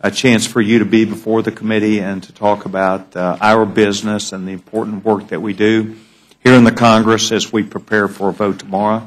a chance for you to be before the committee and to talk about uh, our business and the important work that we do here in the Congress as we prepare for a vote tomorrow.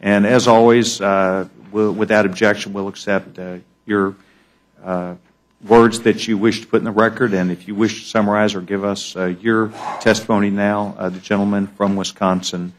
And as always, uh, we'll, without objection, we'll accept uh, your uh, words that you wish to put in the record. And if you wish to summarize or give us uh, your testimony now, uh, the gentleman from Wisconsin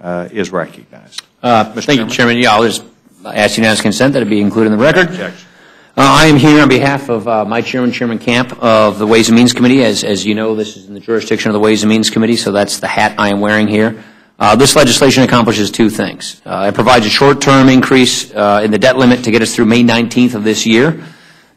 uh, is recognized. Uh, Thank you, Chairman. Yeah, I'll just ask unanimous consent that it be included in the record. Objection. Uh, I am here on behalf of uh, my chairman, Chairman Camp, of the Ways and Means Committee. As, as you know, this is in the jurisdiction of the Ways and Means Committee, so that's the hat I am wearing here. Uh, this legislation accomplishes two things. Uh, it provides a short-term increase uh, in the debt limit to get us through May 19th of this year,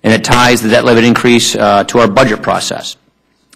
and it ties the debt limit increase uh, to our budget process.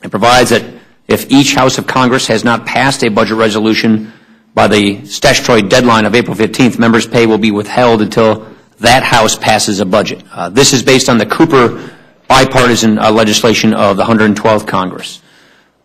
It provides that if each House of Congress has not passed a budget resolution by the statutory deadline of April 15th, members' pay will be withheld until that House passes a budget. Uh, This is based on the Cooper bipartisan uh, legislation of the 112th Congress.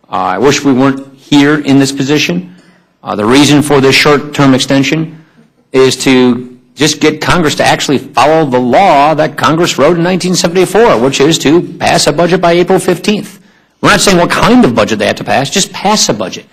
Uh, I wish we weren't here in this position. Uh, The reason for this short-term extension is to just get Congress to actually follow the law that Congress wrote in 1974, which is to pass a budget by April 15th. We're not saying what kind of budget they have to pass, just pass a budget.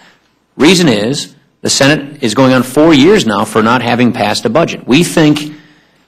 Reason is, the Senate is going on four years now for not having passed a budget. We think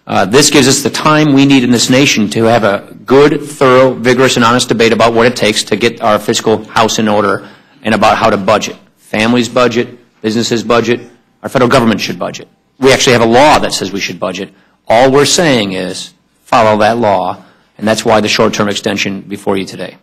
uh, this gives us the time we need in this nation to have a good, thorough, vigorous, and honest debate about what it takes to get our fiscal house in order and about how to budget. Families budget, businesses budget, our federal government should budget. We actually have a law that says we should budget. All we're saying is follow that law, and that's why the short-term extension before you today.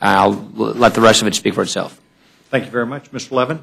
I'll let the rest of it speak for itself. Thank you very much. Mr. Levin?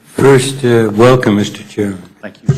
First, uh, welcome, Mr. Chairman. Thank you.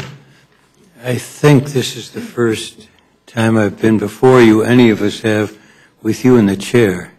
I think this is the first time I've been before you, any of us have, with you in the chair.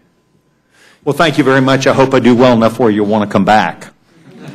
Well, thank you very much. I hope I do well enough where you'll want to come back.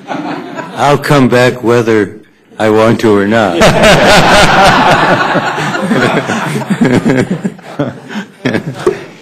I'll come back whether I want to or not.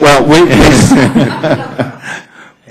Well, we,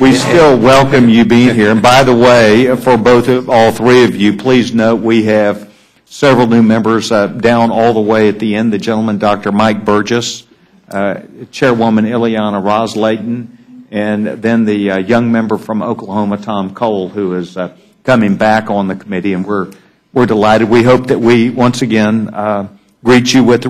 we, we still welcome you being here. And by the way, for both of, all three of you, please note we have several new members uh, down all the way at the end. The gentleman, Dr. Mike Burgess, uh, Chairwoman Ileana Ros-Lehtinen, and then the uh, young member from Oklahoma, Tom Cole, who is uh, coming back on the committee, and we're we're delighted. We hope that we once again uh, greet you with the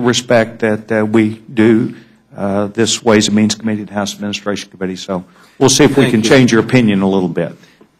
respect that uh, we do. Uh, this Ways and Means Committee, the House Administration Committee. So we'll see if we can you. change your opinion a little bit.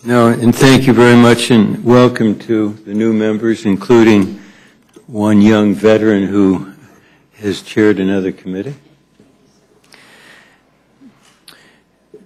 No, and thank you very much, and welcome to the new members, including one young veteran who has chaired another committee.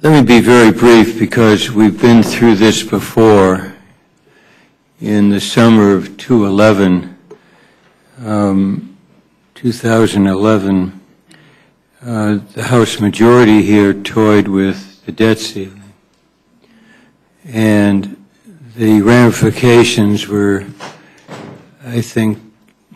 Let me be very brief because we've been through this before. In the summer of 2011, um, 2011, uh, the House majority here toyed with the debt ceiling. And the ramifications were, I think,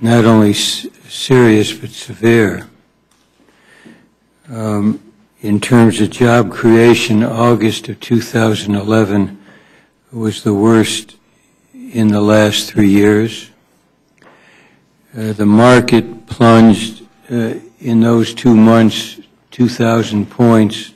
not only serious but severe. Um, in terms of job creation, August of 2011 was the worst in the last three years. Uh, the market plunged uh, in those two months 2,000 points,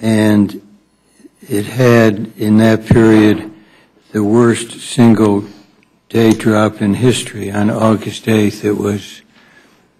and it had in that period the worst single day drop in history. On August 8th, it was,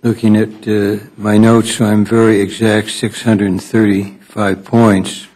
looking at uh, my notes, so I'm very exact, 635 points.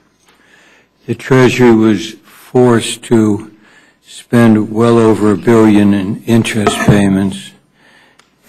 The Treasury was forced to spend well over a billion in interest payments,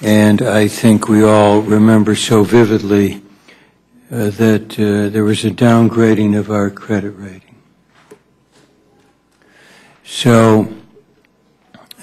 and I think we all remember so vividly uh, that uh, there was a downgrading of our credit rating. So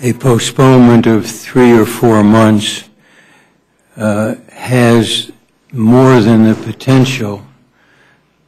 a postponement of three or four months uh, has more than the potential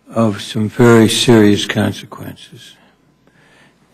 of some very serious consequences.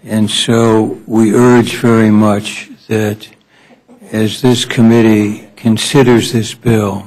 And so we urge very much that as this committee considers this bill,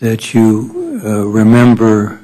that you uh, remember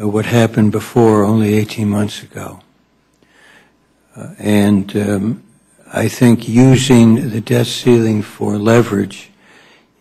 uh, what happened before only 18 months ago. Uh, and um, I think using the debt ceiling for leverage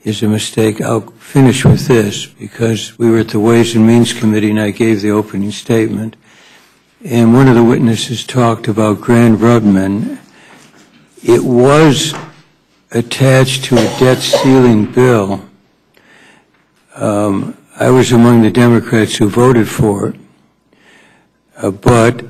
is a mistake. I'll finish with this, because we were at the Ways and Means Committee, and I gave the opening statement, and one of the witnesses talked about Gramm-Rudman. It was attached to a debt ceiling bill. Um, I was among the Democrats who voted for it, Uh, but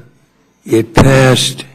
it passed,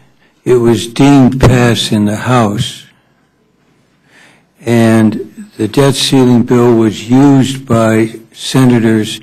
it was deemed passed in the House, and the debt ceiling bill was used by senators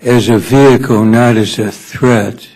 as a vehicle, not as a threat,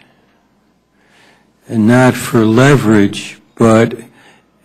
and not for leverage, but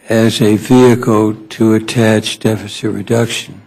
as a vehicle to attach deficit reduction.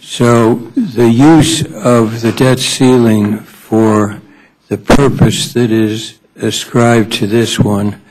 So the use of the debt ceiling for the purpose that is ascribed to this one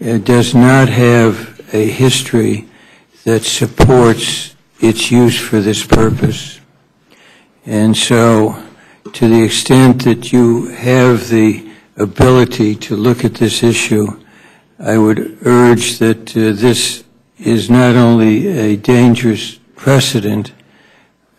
does not have a history that supports its use for this purpose. And so, to the extent that you have the ability to look at this issue, I would urge that uh, this is not only a dangerous precedent,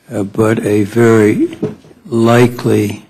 uh, but a very likely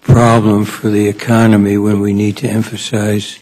problem for the economy when we need to emphasize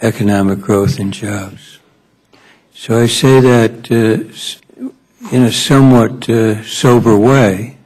economic growth and jobs. So I say that uh, in a somewhat uh, sober way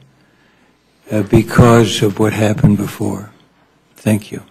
uh, because of what happened before. Thank you.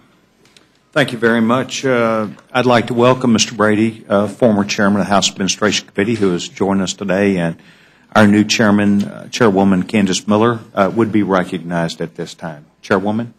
Thank you very much. Uh, I'd like to welcome Mr. Brady, uh, former chairman of the House Administration Committee, who has joined us today, and our new chairman, uh, Chairwoman Candice Miller, would be recognized at this time. Chairwoman?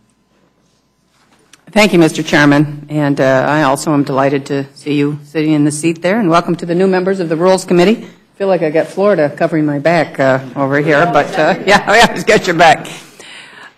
Thank you, Mr. Chairman, and uh, I also am delighted to see you sitting in the seat there, and welcome to the new members of the Rules Committee. I feel like I got Florida covering my back uh, over here, but uh, yeah, I always got your back.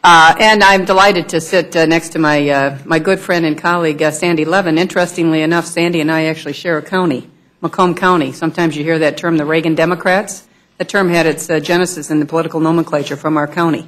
Uh, And I'm delighted to sit uh, next to my, uh, my good friend and colleague, Sandy Levin. Interestingly enough, Sandy and I actually share a county, Macomb County. Sometimes you hear that term, the Reagan Democrats. That term had its genesis in the political nomenclature from our county.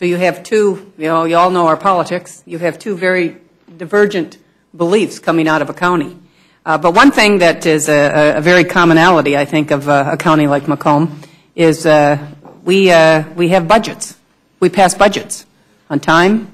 So you have two, you know, you all know our politics, you have two very divergent beliefs coming out of a county. Uh, But one thing that is a, a- a very commonality, I think, of uh, a county like Macomb is uh, we, uh, we have budgets. We pass budgets on time,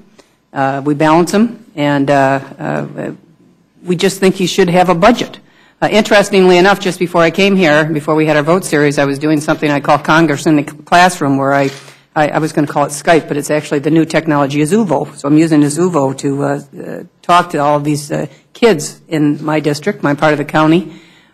uh, we balance them, and uh, we just think you should have a budget. Interestingly enough, just before I came here, before we had our vote series, I was doing something I call Congress in the classroom, where I, I I was going to call it Skype, but it's actually the new technology Azuvo. So I'm using Azuvo to uh, uh, talk to all of these uh, kids in my district, my part of the county,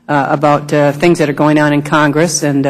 uh, about uh, things that are going on in Congress, and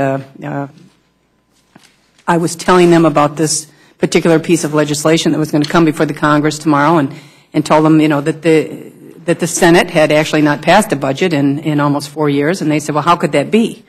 I was telling them about this particular piece of legislation that was going to come before the Congress tomorrow, and, and told them, you know, that the, that the Senate had actually not passed a budget in, in almost four years, and they said, well, how could that be?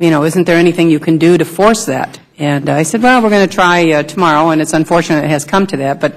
You know, isn't there anything you can do to force that? And I said, well, we're going to try uh, tomorrow, and it's unfortunate it has come to that, but,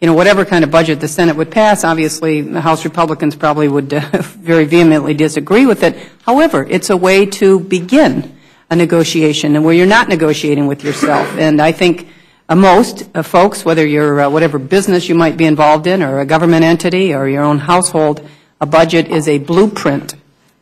you know, whatever kind of budget the Senate would pass, obviously, the House Republicans probably would uh, very vehemently disagree with it. However, it's a way to begin a negotiation, and where you're not negotiating with yourself. And I think uh, most uh, folks, whether you're, uh, whatever business you might be involved in, or a government entity, or your own household, a budget is a blueprint.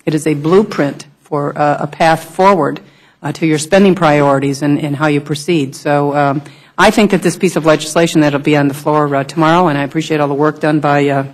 It is a blueprint for uh, a path forward uh, to your spending priorities and, and how you proceed. So um, I think that this piece of legislation that'll be on the floor uh, tomorrow, and I appreciate all the work done by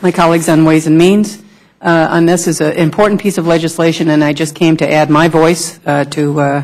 my colleagues on Ways and Means on this, is an important piece of legislation, and I just came to add my voice to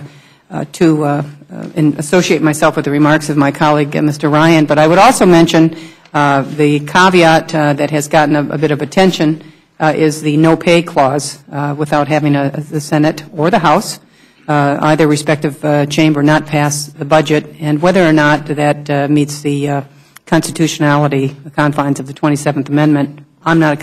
uh, to uh, uh, associate myself with the remarks of my colleague, Mr. Ryan. But I would also mention the caveat that has gotten a, a bit of attention uh, is the no pay clause uh, without having a, the Senate or the House, uh, either respective uh, chamber, not pass the budget, and whether or not that uh, meets the uh, constitutionality, the confines of the 27th Amendment. I'm not a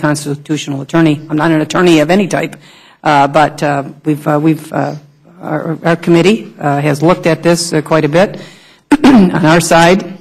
constitutional attorney. I'm not an attorney of any type. But we've, we've, our our committee has looked at this quite a bit on our side.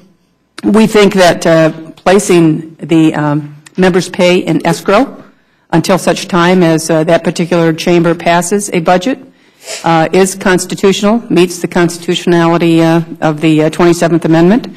We think that placing the um, members' pay in escrow until such time as uh, that particular chamber passes a budget uh, is constitutional, meets the constitutionality uh, of the uh, 27th Amendment,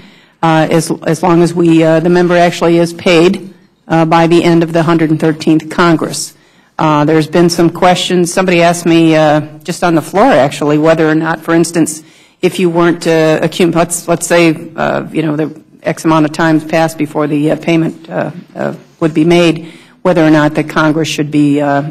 uh, as as long as we, uh, the member actually is paid uh, by the end of the 113th Congress. Uh, There's been some questions, somebody asked me, uh, just on the floor, actually, whether or not, for instance, if you weren't, uh, accum- let's let's say, uh, you know, the X amount of times passed before the uh, payment uh, uh, would be made, whether or not the Congress should be uh,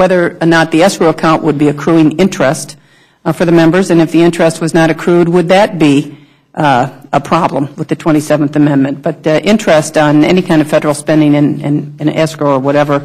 whether or not the escrow account would be accruing interest uh, for the members, and if the interest was not accrued, would that be uh, a problem with the 27th Amendment? But uh, interest on any kind of federal spending in in- in escrow or whatever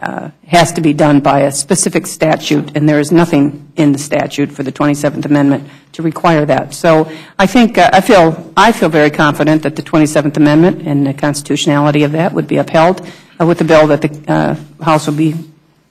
uh, has to be done by a specific statute, and there is nothing in the statute for the 27th Amendment to require that. So I think, uh, I feel, I feel very confident that the 27th Amendment and the constitutionality of that would be upheld uh, with the bill that the uh, House will be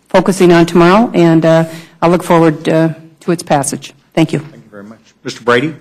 focusing on tomorrow, and uh, I look forward uh, to its passage. Thank you. Thank you very much. Mr. Brady?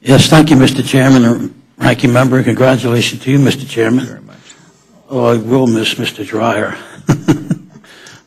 Yes, thank you, Mr. Chairman, and ranking member. Congratulations to you, Mr. Chairman. Very much. Oh, I will miss Mr. Dreier.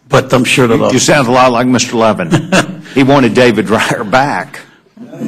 But I'm sure that You I'll... sound a lot like Mr. Levin. He wanted David Dreier back.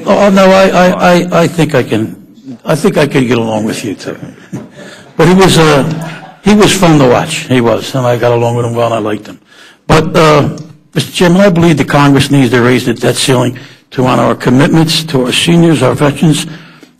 Oh, no, I, I, I- I think I can, I think I could get along with you, too. But he was, uh, he was fun to watch. He was, and I got along with him well, and I liked him. But, uh, Mr. Chairman, I believe the Congress needs to raise the debt ceiling to honor our commitments to our seniors, our veterans,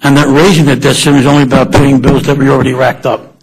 and that raising the debt ceiling is only about paying bills that we already racked up.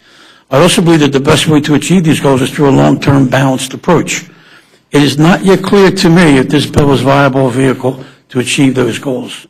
I also believe that the best way to achieve these goals is through a long-term balanced approach. It is not yet clear to me if this bill is a viable vehicle to achieve those goals.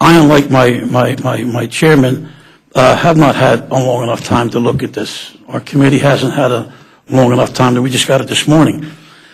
I, unlike my, my, my, my chairman, uh, have not had a long enough time to look at this. Our committee hasn't had a long enough time, that we just got it this morning.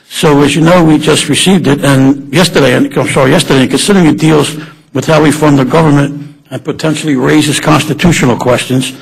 So as you know, we just received it, and yesterday, and I'm sorry, yesterday, and considering it deals with how we fund the government and potentially raises constitutional questions,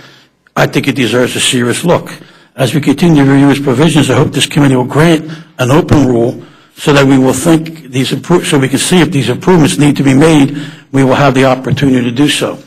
I think it deserves a serious look. As we continue to review its provisions, I hope this committee will grant an open rule so that we will think these, so we can see if these improvements need to be made, we will have the opportunity to do so.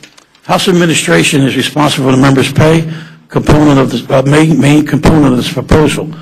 House Administration is responsible for the members' pay component of this, uh, main, main component of this proposal.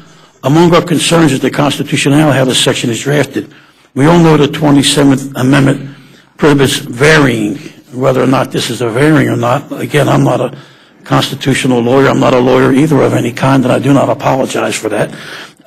Among our concerns is the constitutionality, how this section is drafted. We all know the 27th Amendment prohibits varying, whether or not this is a varying or not. Again, I'm not a constitutional lawyer. I'm not a lawyer either of any kind, and I do not apologize for that.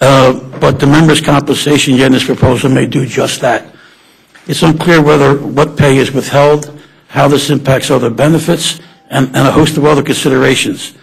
Uh, But the members' compensation, in this proposal, may do just that. It's unclear whether, what pay is withheld, how this impacts other benefits, and, and a host of other considerations.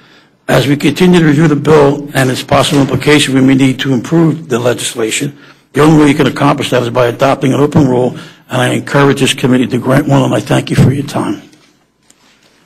As we continue to review the bill and its possible implications, we may need to improve the legislation. The only way you can accomplish that is by adopting an open rule, and I encourage this committee to grant one, and I thank you for your time.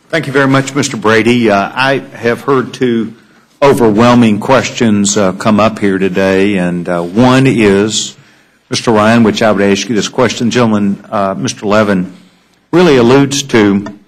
Thank you very much, Mr. Brady. Uh, I have heard two overwhelming questions uh, come up here today, and uh, one is, Mr. Ryan, which I would ask you this question. Gentleman, uh, Mr. Levin really alludes to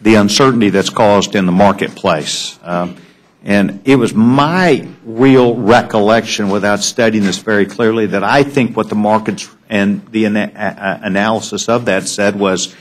the uncertainty that's caused in the marketplace. Um, And it was my real recollection, without studying this very clearly, that I think what the markets and the ana- analysis of that said was,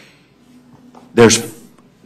there's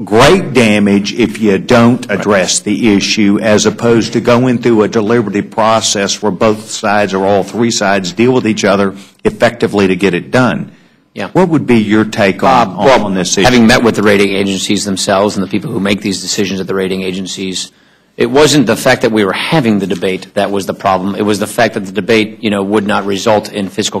great damage if you don't address the issue as opposed to going through a deliberative process where both sides or all three sides deal with each other effectively to get it done. Yeah. What would be your take on, Uh, well, on this issue? Having met with the rating agencies themselves and the people who make these decisions at the rating agencies, it wasn't the fact that we were having the debate that was the problem. It was the fact that the debate, you know, would not result in fiscal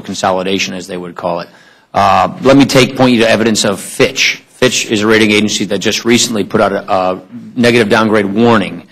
consolidation, as they would call it. Uh, let me take point you to evidence of Fitch. Fitch is a rating agency that just recently put out a, a negative downgrade warning,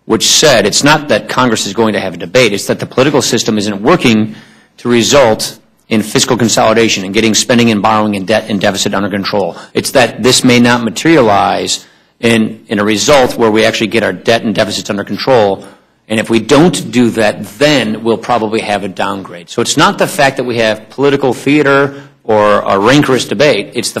which said it's not that Congress is going to have a debate; it's that the political system isn't working to result in fiscal consolidation and getting spending and borrowing and debt and deficit under control. It's that this may not materialize in, in a result where we actually get our debt and deficits under control. And if we don't do that, then we'll probably have a downgrade. So it's not the fact that we have political theater or a rancorous debate. It's the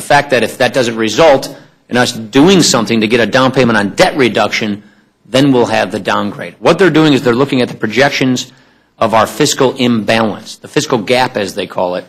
fact that if that doesn't result in us doing something to get a down payment on debt reduction, then we'll have the downgrade. What they're doing is they're looking at the projections of our fiscal imbalance, the fiscal gap, as they call it.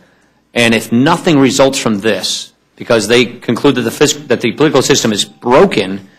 And if nothing results from this, because they conclude that the, fisc- that the political system is broken,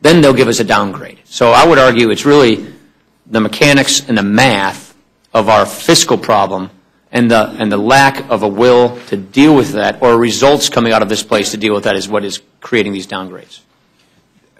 then they'll give us a downgrade. So I would argue it's really the mechanics and the math of our fiscal problem and the, and the lack of a will to deal with that or results coming out of this place to deal with that is what is creating these downgrades.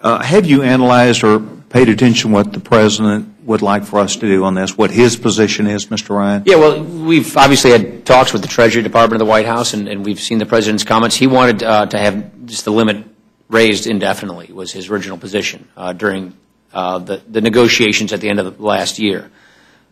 Uh, Have you analyzed or paid attention what the president would like for us to do on this, what his position is, Mr. Ryan? Yeah, well, we've obviously had talks with the Treasury Department of the White House, and, and we've seen the president's comments. He wanted uh, to have just the limit raised indefinitely, was his original position uh, during uh, the, the negotiations at the end of the last year.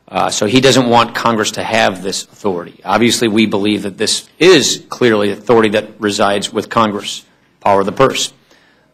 Uh, so he doesn't want Congress to have this authority. Obviously, we believe that this is clearly authority that resides with Congress, power of the purse.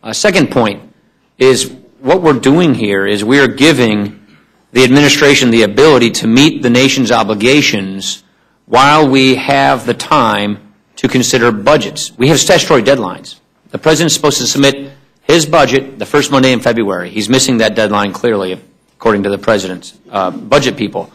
Uh, second point is what we're doing here is we are giving the administration the ability to meet the nation's obligations while we have the time to consider budgets. We have statutory deadlines. The president's supposed to submit his budget the first Monday in February. He's missing that deadline clearly, according to the president's uh, budget people.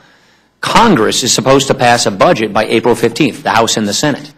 Congress is supposed to pass a budget by April 15th, the House and the Senate,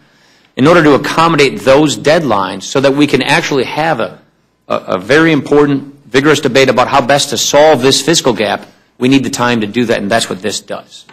in order to accommodate those deadlines so that we can actually have a, a, a very important, vigorous debate about how best to solve this fiscal gap. We need the time to do that, and that's what this does.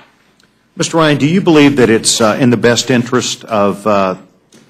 Mr. Ryan, do you believe that it's uh, in the best interest of uh,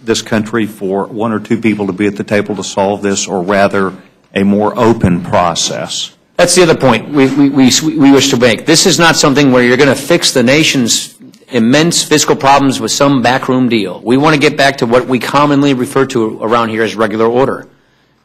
this country for one or two people to be at the table to solve this, or rather a more open process? That's the other point we, we, we, we wish to make. This is not something where you're going to fix the nation's immense fiscal problems with some backroom deal. We want to get back to what we commonly refer to around here as regular order.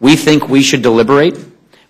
We think we should deliberate.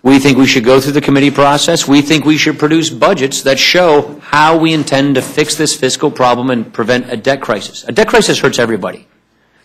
We think we should go through the committee process. We think we should produce budgets that show how we intend to fix this fiscal problem and prevent a debt crisis. A debt crisis hurts everybody.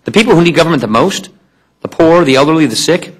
The people who need government the most, the poor, the elderly, the sick,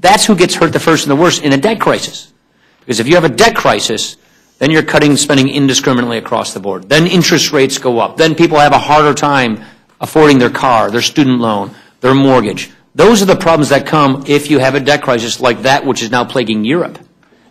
that's who gets hurt the first and the worst in a debt crisis. Because if you have a debt crisis, then you're cutting spending indiscriminately across the board. Then interest rates go up. Then people have a harder time affording their car, their student loan, their mortgage. Those are the problems that come if you have a debt crisis like that which is now plaguing Europe.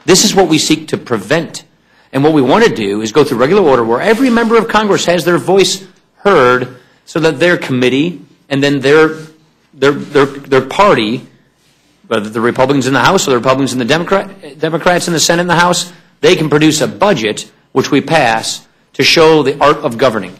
This is what we seek to prevent. And what we want to do is go through regular order where every member of Congress has their voice heard so that their committee and then their, their, their, their party whether the Republicans in the House or the Republicans in the Democrat, Democrats in the Senate and the House, they can produce a budget which we pass to show the art of governing.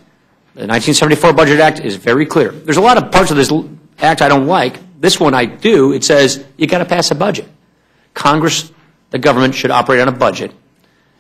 The 1974 Budget Act is very clear. There's a lot of parts of this act I don't like. This one I do. It says you got to pass a budget. Congress, the government should operate on a budget.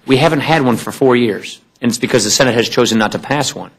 We haven't had one for four years, and it's because the Senate has chosen not to pass one.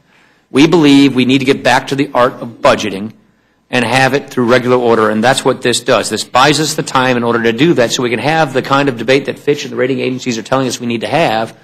We believe we need to get back to the art of budgeting and have it through regular order, and that's what this does. This buys us the time in order to do that so we can have the kind of debate that Fitch and the rating agencies are telling us we need to have.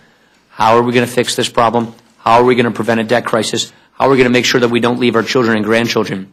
How are we going to fix this problem? How are we going to prevent a debt crisis? How are we going to make sure that we don't leave our children and grandchildren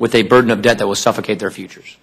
with a burden of debt that will suffocate their futures?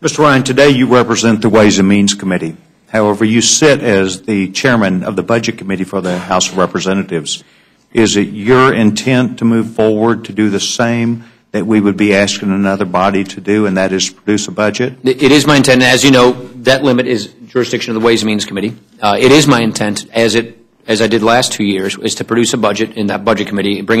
Mr. Ryan, today you represent the Ways and Means Committee. However, you sit as the chairman of the Budget Committee for the House of Representatives. Is it your intent to move forward to do the same that we would be asking another body to do, and that is produce a budget? It is my intent, as you know, that limit is jurisdiction of the Ways and Means Committee. Uh, It is my intent, as it, as I did last two years, is to produce a budget in that Budget Committee, bring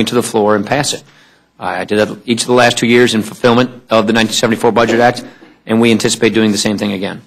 it to the floor and pass it. I did that each of the last two years in fulfillment of the 1974 Budget Act, and we anticipate doing the same thing again.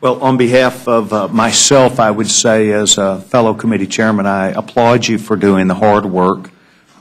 Well, on behalf of uh, myself, I would say, as a fellow committee chairman, I applaud you for doing the hard work.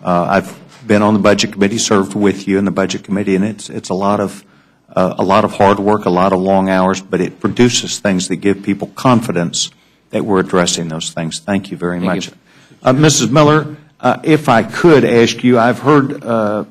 Uh, I've been on the Budget Committee, served with you in the Budget Committee, and it's, it's a lot of, uh, a lot of hard work, a lot of long hours, but it produces things that give people confidence that we're addressing those things. Thank you very Thank much. you. Uh, Mrs. Miller, if I could ask you, I've heard uh,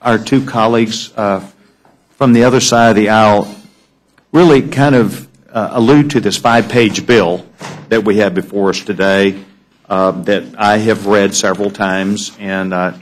our two colleagues uh, from the other side of the aisle really kind of uh, allude to this five-page bill that we have before us today uh, that I have read several times, and I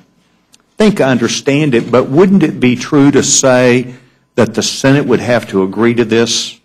think I understand it, but wouldn't it be true to say that the Senate would have to agree to this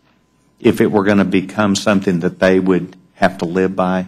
if it were going to become something that they would have to live by?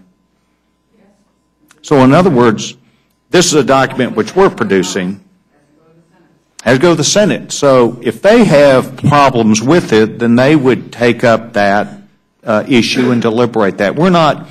So in other words, this is a document which we're producing, has to go to the Senate. So if they have problems with it, then they would take up that uh, issue and deliberate that. We're not,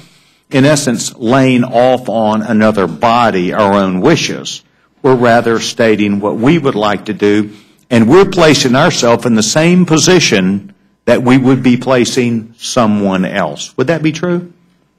in essence, laying off on another body our own wishes. We're rather stating what we would like to do, and we're placing ourselves in the same position that we would be placing someone else. Would that be true?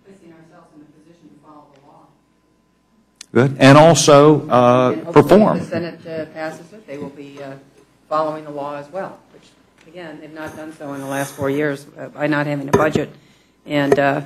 Placing ourselves in a position to follow the law. Good. And also uh, And perform. If the Senate uh, passes it, they will be uh, following the law as well, which Again, they've not done so in the last four years uh, by not having a budget. And, uh,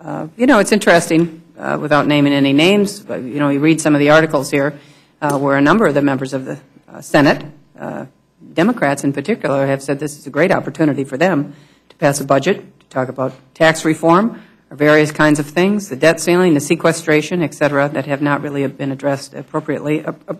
uh, you know, it's interesting, uh, without naming any names, but, you know, you read some of the articles here uh, where a number of the members of the uh, Senate, uh, Democrats in particular, have said this is a great opportunity for them to pass a budget, to talk about tax reform, or various kinds of things, the debt ceiling, the sequestration, et cetera, that have not really been addressed appropriately uh, uh,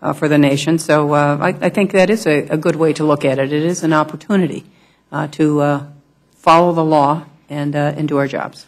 uh, for the nation. So uh, I I think that is a a good way to look at it. It is an opportunity uh, to uh, follow the law and and do our jobs.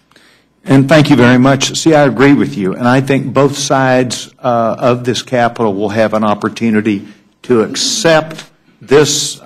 And thank you very much. See, I agree with you, and I think both sides of this Capitol will have an opportunity to accept this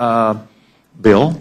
bill,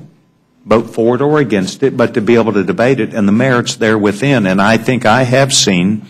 vote for it or against it, but to be able to debate it and the merits there within. And I think I have seen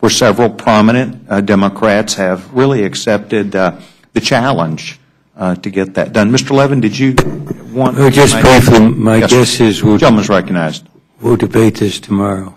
where several prominent uh, Democrats have really accepted uh, the challenge uh, to get that done. Mr. Levin, did you want? Oh, just briefly, my Yes, guess is we'll Gentleman's recognized. We'll debate this tomorrow.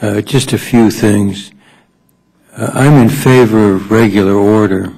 Uh, Just a few things. Uh, I'm in favor of regular order.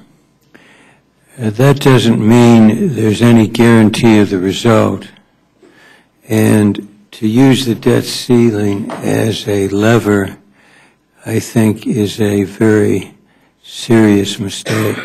Uh, That doesn't mean there's any guarantee of the result. And to use the debt ceiling as a lever, I think is a very serious mistake.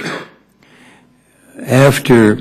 After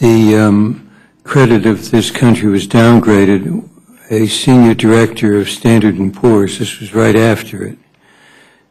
the um, credit of this country was downgraded, a senior director of Standard & Poor's, this was right after it,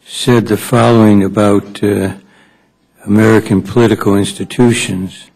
said the following about uh, American political institutions,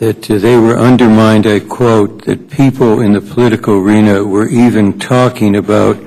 that uh, they were undermined, I quote, that people in the political arena were even talking about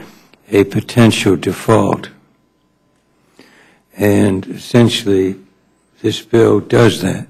a potential default. And essentially, this bill does that.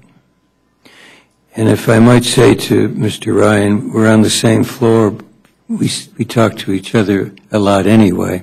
And if I might say to Mr. Ryan, we're on the same floor, we, we talk to each other a lot anyway.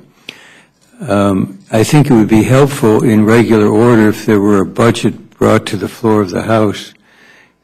Um, I think it would be helpful in regular order if there were a budget brought to the floor of the House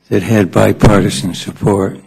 that had bipartisan support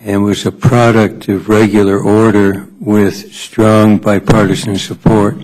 and was a product of regular order with strong bipartisan support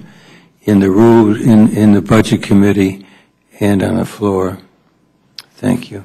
in the rules, in, in the Budget Committee and on the floor. Thank you.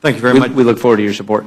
Thank you very We much. we look forward to your support.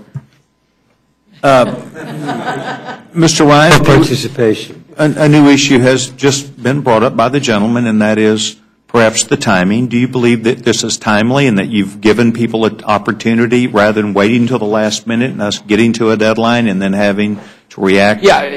Uh, Mr. Ryan? Participation. A, a new issue has just been brought up by the gentleman, and that is perhaps the timing. Do you believe that this is timely and that you've given people an opportunity rather than waiting until the last minute and us getting to a deadline and then having to react? Yeah, uh,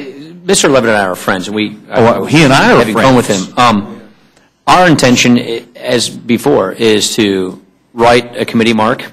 Mr. Levin and I are friends, and we. Oh, he and I are Having fun with friends. him. Um, Our intention, as before, is to write a committee mark,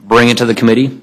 bring it to the committee,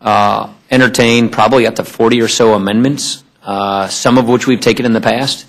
uh, entertain probably up to 40 or so amendments, uh, some of which we've taken in the past,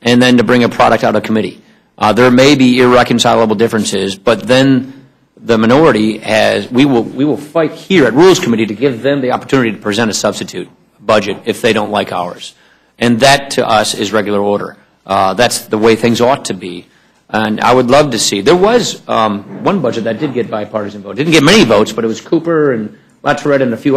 and then to bring a product out of committee. Uh, There may be irreconcilable differences, but then the minority has, we will, we will fight here at Rules Committee to give them the opportunity to present a substitute budget if they don't like ours. And that, to us, is regular order. Uh, That's the way things ought to be. And I would love to see, there was um, one budget that did get bipartisan vote. Didn't get many votes, but it was Cooper and LaTourette and a few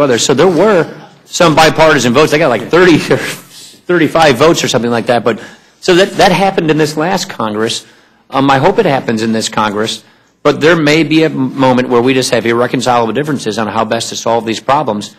others. So there were some bipartisan votes. They got like 30 or 35 votes or something like that. But, so that, that happened in this last Congress. Um, I hope it happens in this Congress. But there may be a moment where we just have irreconcilable differences on how best to solve these problems.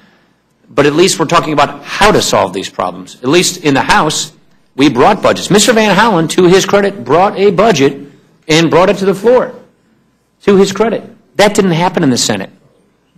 But at least we're talking about how to solve these problems. At least in the House, we brought budgets. Mr. Van Hollen, to his credit, brought a budget and brought it to the floor. To his credit. That didn't happen in the Senate.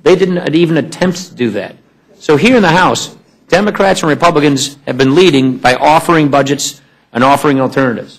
They didn't even attempt to do that. So here in the House, Democrats and Republicans have been leading by offering budgets and offering alternatives.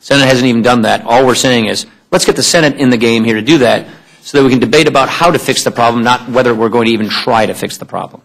Senate hasn't even done that. All we're saying is, let's get the Senate in the game here to do that so that we can debate about how to fix the problem, not whether we're going to even try to fix the problem.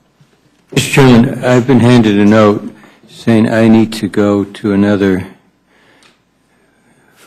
Mr. Chairman, I've been handed a note saying I need to go to another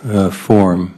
uh, forum.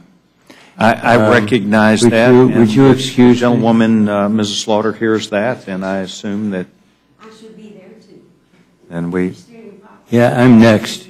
I, I recognize would that. you- and would you excuse me? Gentlewoman, uh, Mrs. Slaughter hears that, and I assume that, I should be there too. and we, Yeah, I'm next.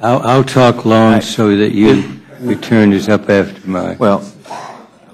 I'll, I'll talk long so that you, your turn is up after mine. well,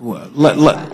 let, let,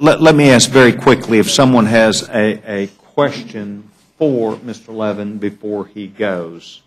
let, let me ask very quickly if someone has a, a question for Mr. Levin before he goes.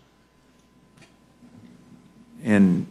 And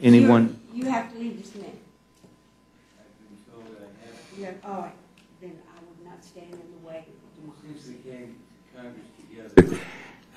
anyone? You you have to leave this minute. You have, all right, then I would not stand in the way.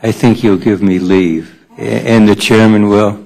I think you'll give me leave, a- and the chairman will.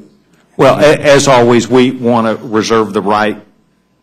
Well, as always, we want to reserve the right,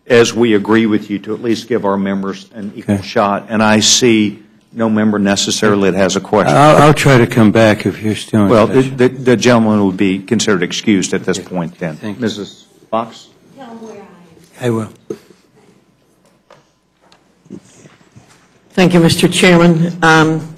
as we agree with you, to at least give our members an equal Okay. shot. And I see no member necessarily that has a question. I'll, I'll try to come back if you're still in Well, the- the the gentleman would be considered excused at this point then. Thank you. Mrs. Foxx? Tell them where I am. I will. Thank you, Mr. Chairman. Um,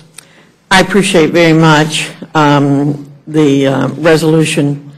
I appreciate very much um, the uh, resolution,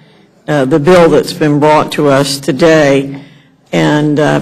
uh, the bill that's been brought to us today, and uh,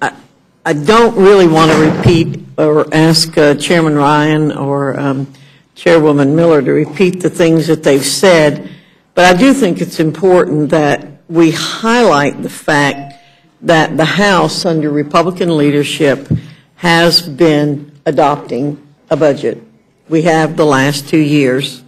I I don't really want to repeat or ask uh, Chairman Ryan or um, Chairwoman Miller to repeat the things that they've said, but I do think it's important that we highlight the fact that the House, under Republican leadership, has been adopting a budget. We have the last two years,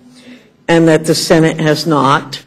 and that the Senate has not,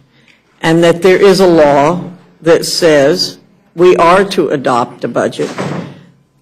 and that there is a law that says we are to adopt a budget.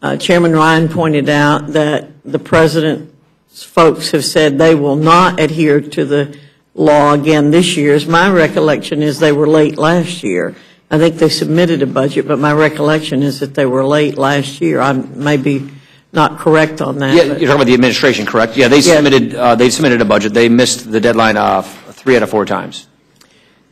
Uh, Chairman Ryan pointed out that the president's folks have said they will not adhere to the law again this year. As My recollection is they were late last year. I think they submitted a budget, but my recollection is that they were late last year. I may be not correct on that. Yeah, you're talking about the administration, correct? Yeah, they Yeah. submitted, uh, they submitted a budget. They missed the deadline uh, three out of four times.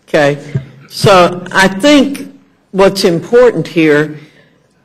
Okay, so I think what's important here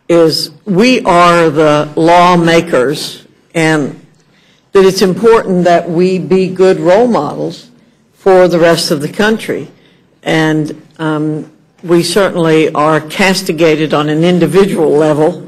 is we are the lawmakers, and that it's important that we be good role models for the rest of the country. And um, we certainly are castigated on an individual level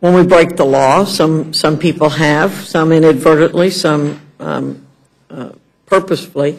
when we break the law. Some, some people have, some inadvertently, some um, uh, purposefully.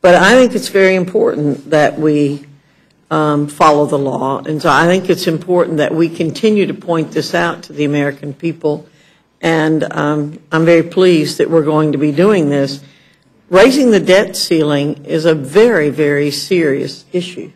But I think it's very important that we um, follow the law. And so I think it's important that we continue to point this out to the American people. And um, I'm very pleased that we're going to be doing this. Raising the debt ceiling is a very, very serious issue.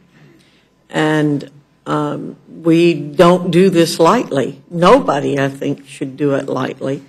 And um, we don't do this lightly. Nobody, I think, should do it lightly.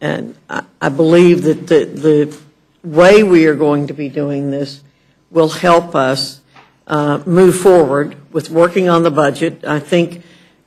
And I, I believe that the, the way we are going to be doing this will help us uh, move forward with working on the budget. I think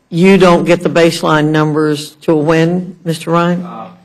you don't get the baseline numbers till when, Mr. Ryan?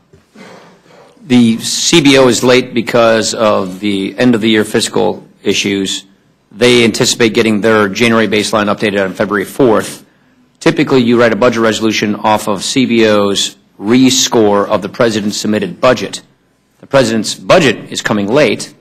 The CBO is late because of the end-of-the-year fiscal issues. They anticipate getting their January baseline updated on February 4th. Typically, you write a budget resolution off of CBO's rescore of the president's submitted budget. The president's budget is coming late.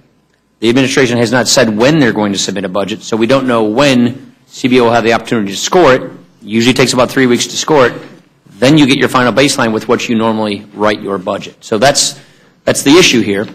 The administration has not said when they're going to submit a budget, so we don't know when CBO will have the opportunity to score it. Usually takes about three weeks to score it. Then you get your final baseline with what you normally write your budget. So that's, that's the issue here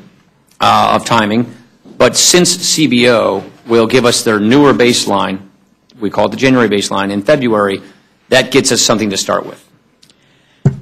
uh, of timing. But since CBO will give us their newer baseline, we call it the January baseline, in February, that gets us something to start with.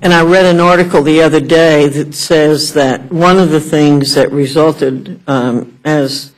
And I read an article the other day that says that one of the things that resulted um, as,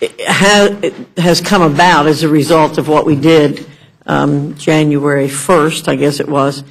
ha- has come about as a result of what we did um, January 1st, I guess it was,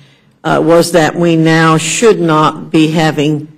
uh, was that we now should not be having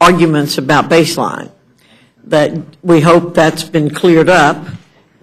arguments about baseline. That we hope that's been cleared up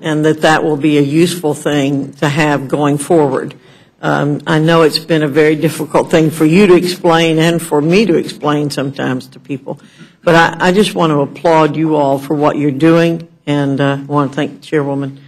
and that that will be a useful thing to have going forward. Um, I know it's been a very difficult thing for you to explain and for me to explain sometimes to people, but I, I just want to applaud you all for what you're doing, and uh, I want to thank Chairwoman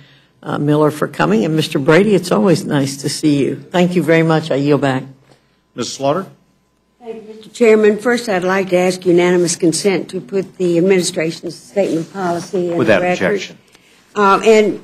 uh, Miller for coming, and Mr. Brady, it's always nice to see you. Thank you very much. I yield back. Mrs. Slaughter? Mr. Chairman. First, I'd like to ask unanimous consent to put the administration's statement of policy in the Without record. objection. Um, And,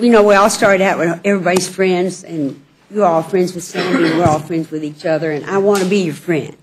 you know, we all started out with everybody's friends, and you're all friends with Sandy, and we're all friends with each other, and I want to be your friend.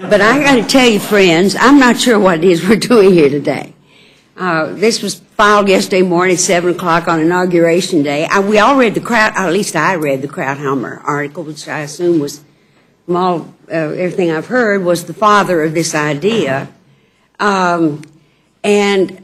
But I got to tell you, friends, I'm not sure what it is we're doing here today. Uh, This was filed yesterday morning at 7 o'clock on Inauguration Day. I- We all read the Kraut, at least I read the Krauthammer article, which I assume was, from all, uh, everything I've heard, was the father of this idea. Um, And,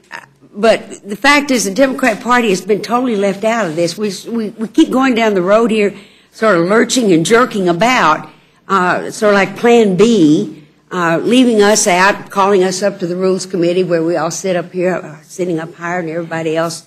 but the fact is, the Democrat Party has been totally left out of this. We, we, we keep going down the road here, sort of lurching and jerking about, uh, sort of like Plan B, uh, leaving us out, calling us up to the Rules Committee where we all sit up here, uh, sitting up higher than everybody else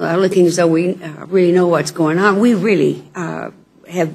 uh, looking as though we uh, really know what's going on. We really have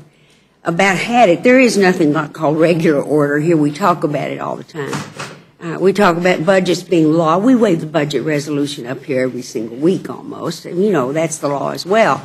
about had it. There is nothing called regular order here. We talk about it all the time. Uh, we talk about budgets being law. We waive the budget resolution up here every single week almost, and you know that's the law as well.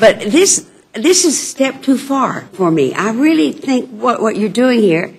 But this this is a step too far for me. I really think what what you're doing here,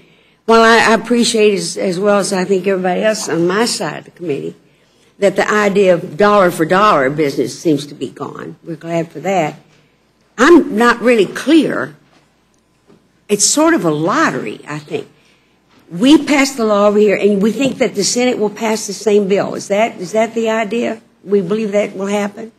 while I, appreciate as well as I think everybody else on my side of the committee, that the idea of dollar for dollar business seems to be gone. We're glad for that. I'm not really clear. It's sort of a lottery, I think. We pass the law over here, and we think that the Senate will pass the same bill. Is that is that the idea? We believe that will happen.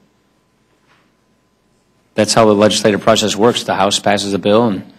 That's how the legislative process works. The House passes a bill and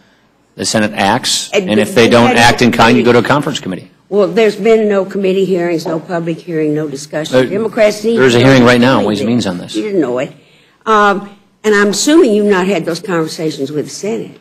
the Senate acts, And and if they don't act in kind, you go to a conference committee. Well, there's been no committee hearings, no public hearing, no discussion. There- Democrats need there's a hearing right now, what Ways and Means on this. You didn't know it. Um, and I'm assuming you've not had those conversations with the Senate.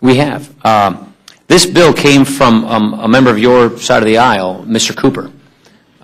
We have. Um, This bill came from um, a member of your side of the aisle, Mr. Cooper.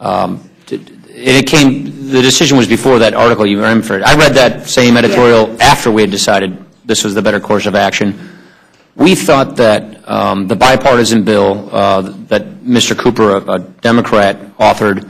Um, t- t- And it came, the decision was before that article you referred. I read that same editorial after we had decided this was the better course of action. We thought that um, the bipartisan bill uh, that Mr. Cooper, a a Democrat, authored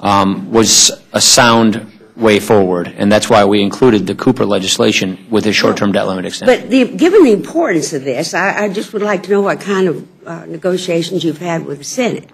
um, was a sound way forward, and that's why we included the Cooper legislation with the short-term debt limit extension. But the, given the importance of this, I, I just would like to know what kind of uh, negotiations you've had with the Senate.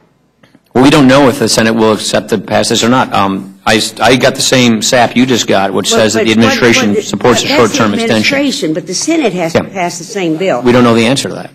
Well, we don't know if the Senate will accept the pass this or not. Um, I, I got the same SAP you just got, which says that the But- but- administration but- supports a short-term extension. but the Senate has to pass the same bill. We don't know the answer to that.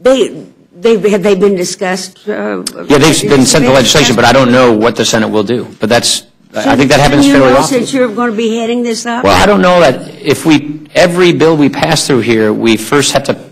They, they, have they been discussed? uh, Yeah, they've been sent the legislation, but I don't know what the Senate will do. But that's, I think that happens fairly often. Since you're going to be heading this up? Well, I don't know that if we, every bill we pass through here, we first have to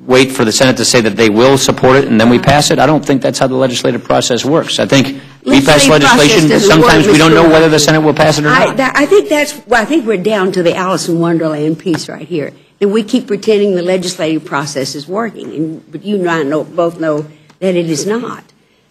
wait for the Senate to say that they will support it, and then we uh-huh. pass it. I don't think that's how the legislative process works. I think we pass Legislative process legislation, doesn't work, sometimes we don't Mr. know whether the Senate will pass it or I, not. that- I think that's, well, I think we're down to the Alice in Wonderland piece right here. And we keep pretending the legislative process is working, and, but you and I know, both know that it is not.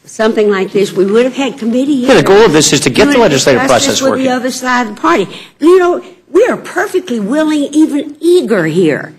Something like this, we would have had committee Yeah, the goal of this is to get the legislative process with working. the other side of the party. You know, we are perfectly willing, even eager here,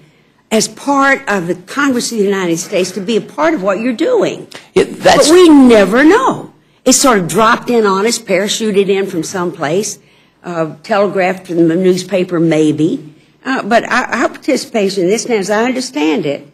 as part of the Congress of the United States, to be a part of what you're doing. Yeah, But we never know. It's sort of dropped in on us, parachuted in from someplace, uh, telegraphed in the newspaper, maybe. Uh, but our, our participation in this, now, as I understand it,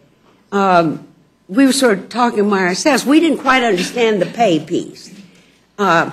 um, we were sort of talking among ourselves. We didn't quite understand the pay piece. Uh,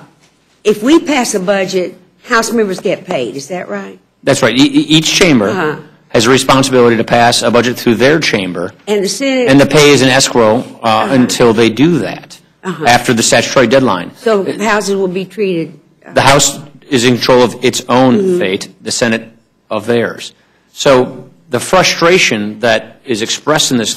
if we pass a budget, House members get paid. Is that right? that's right. E- Each chamber Uh-huh. has a responsibility to pass a budget through their chamber, And the Senate. and the pay is in escrow uh, until they do that, Uh-huh. after the statutory deadline. so houses will be treated. uh, The House is in control of its own Mm-hmm. fate, the Senate of theirs. So the frustration that is expressed in this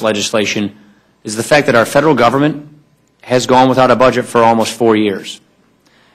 legislation is the fact that our federal government has gone without a budget for almost four years.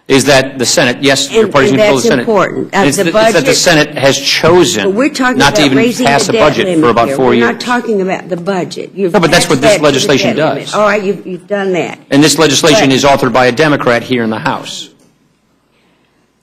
Is that the Senate, yes, your And- party's and control of the Senate. important. Uh, It's the that- it's that the Senate has chosen we're talking not to even pass a budget for about here. four We're years. not talking about the budget. You've No, but that's what this that legislation debt limit. does. All right, you've, you've done that. And this legislation But- is authored by a Democrat here in the House.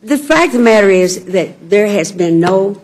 The fact of the matter is that there has been no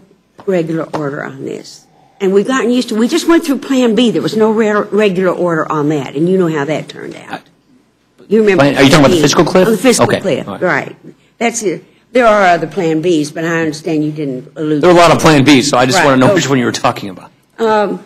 regular order on this. And we've gotten used to, we just went through Plan B. There was no re- regular order on that, and you know how that turned out. You remember. Plan- are you talking about the fiscal cliff? Oh, the fiscal Okay, cliff, right. right. That's it. There are other Plan Bs, but I understand you didn't allude. There are a lot of Plan Bs, so I just Right, want to know okay. which one you were talking about. Um,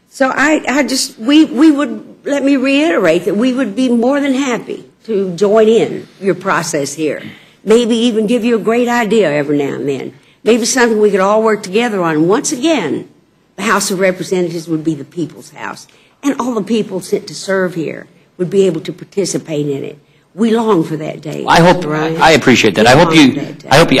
So I, I just, we, we would, let me reiterate that we would be more than happy to join in your process here. Maybe even give you a great idea every now and then. Maybe something we could all work together on. Once again, the House of Representatives would be the people's house. And all the people sent to serve here would be able to participate in it. We long for that day. I hope. Ryan. I appreciate that. We I hope you, for that day. I hope you,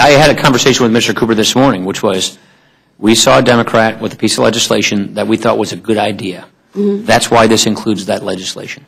I had a conversation with Mr. Cooper this morning, which was, we saw a Democrat with a piece of legislation that we thought was a good idea. Mm-hmm. That's why this includes that legislation.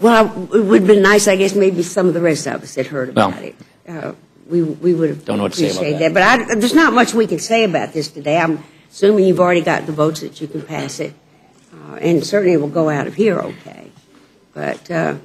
Well, it would have been nice, I guess, maybe some of the rest of us had heard Well. about it. Uh, We, we would have Don't know what to say about that. that. But I, there's not much we can say about this today. I'm assuming you've already got the votes that you can pass it, uh, and certainly it will go out of here okay. But uh,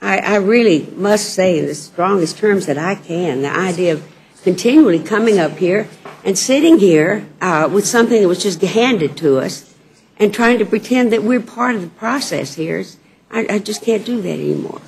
I, I really must say, in the strongest terms that I can, the idea of continually coming up here and sitting here uh, with something that was just handed to us and trying to pretend that we're part of the process here, is- I, I just can't do that anymore.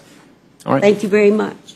All right. Thank you very much.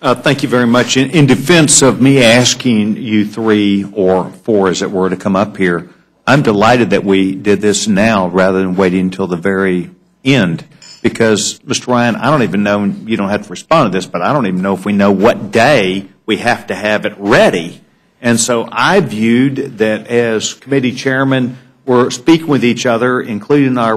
Uh, Thank you very much. In in defense of me asking you three, or four as it were, to come up here, I'm delighted that we did this now rather than waiting until the very end, because, Mr. Ryan, I don't even know, you don't have to respond to this, but I don't even know if we know what day we have to have it ready. And so I viewed that as committee chairman, we're speaking with each other, including our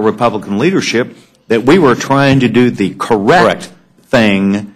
Republican leadership, that we were trying to do the correct thing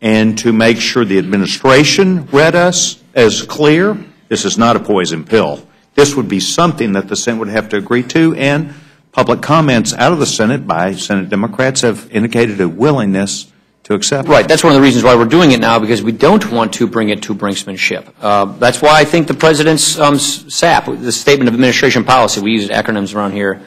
and to make sure the administration read us as clear, this is not a poison pill. This would be something that the Senate would have to agree to, and public comments out of the Senate by Senate Democrats have indicated a willingness to accept. Right, that's one of the reasons why we're doing it now, because we don't want to bring it to brinksmanship. Uh, That's why I think the President's um, SAP, the Statement of Administration Policy, we use acronyms around here,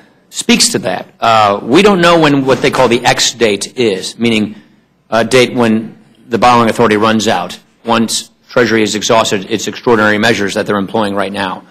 speaks to that. Uh, We don't know when what they call the X date is, meaning a date when the borrowing authority runs out, once Treasury has exhausted its extraordinary measures that they're employing right now.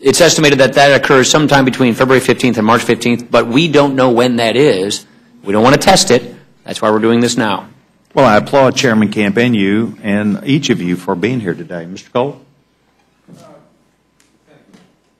It's estimated that that occurs sometime between February 15th and March 15th, but we don't know when that is. We don't want to test it. That's why we're doing this now. Well, I applaud Chairman Camp and you, and each of you for being here today. Mr. Cole?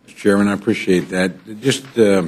Mr. Chairman, I appreciate that. Just uh,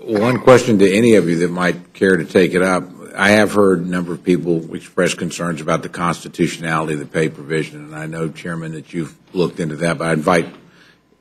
one question to any of you that might care to take it up. I have heard a number of people express concerns about the constitutionality of the pay provision, and I know, Chairman, that you've looked into that, but I invite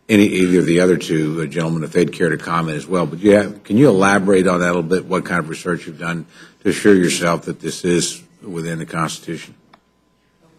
any, either of the other two uh, gentlemen, if they'd care to comment as well. But you have, can you elaborate on that a little bit, what kind of research you've done to assure yourself that this is within the Constitution?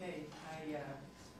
Okay.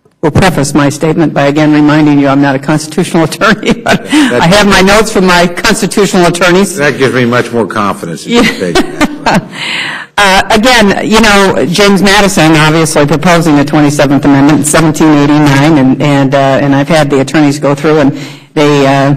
I will preface my statement by again reminding you I'm not a constitutional attorney, but I have my notes from my constitutional attorneys. That gives me much more confidence in you taking that. Uh, Again, you know, James Madison obviously proposing the 27th Amendment in 1789, and, and, uh, and I've had the attorneys go through, and they, uh,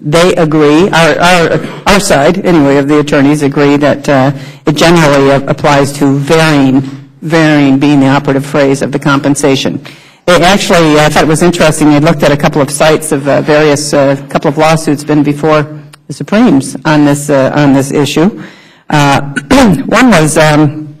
they agree, our, our, our side, anyway, of the attorneys agree that uh, it generally applies to varying, varying being the operative phrase of the compensation. They actually, I thought it was interesting, they looked at a couple of sites of uh, various, a couple of lawsuits been before the Supremes on this, uh, on this issue. Uh, One was um,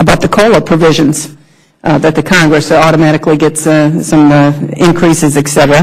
about the COLA provisions, uh, that the Congress automatically gets uh, some uh, increases, et cetera.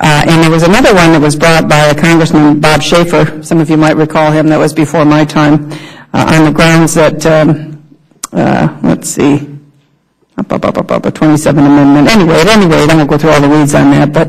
Uh, And there was another one that was brought by a Congressman, Bob Schaffer, some of you might recall him, that was before my time, on the grounds that, um, uh, let's see, up, up, up, up, up, a 27 Amendment. Anyway, at any rate, I won't go through all the weeds on that, but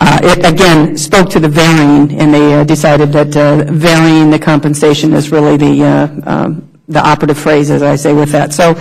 uh, it, again, spoke to the varying, and they uh, decided that uh, varying the compensation is really the, uh, um, the operative phrase, as I say with that. So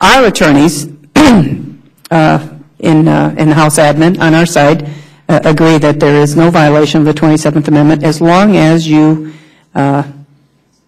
our attorneys uh, in, uh, in the House admin, on our side, agree that there is no violation of the 27th Amendment as long as you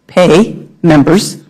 pay members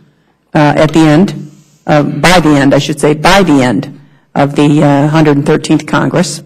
at the end, by the end, I should say, by the end of the uh, 113th Congress.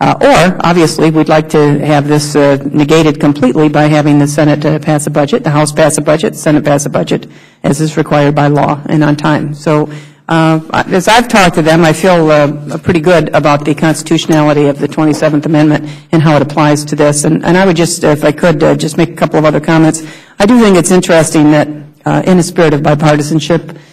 Uh, Or, obviously, we'd like to have this uh, negated completely by having the Senate uh, pass a budget, the House pass a budget, the Senate pass a budget, as is required by law and on time. So, uh, as I've talked to them, I feel uh, pretty good about the constitutionality of the 27th Amendment and how it applies to this. And and I would just, if I could, uh, just make a couple of other comments. I do think it's interesting that, uh, in a spirit of bipartisanship, uh,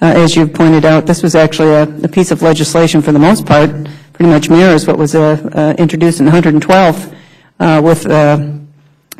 as you've pointed out, this was actually a a piece of legislation, for the most part, pretty much mirrors what was uh, uh, introduced in the 112th uh, with, uh,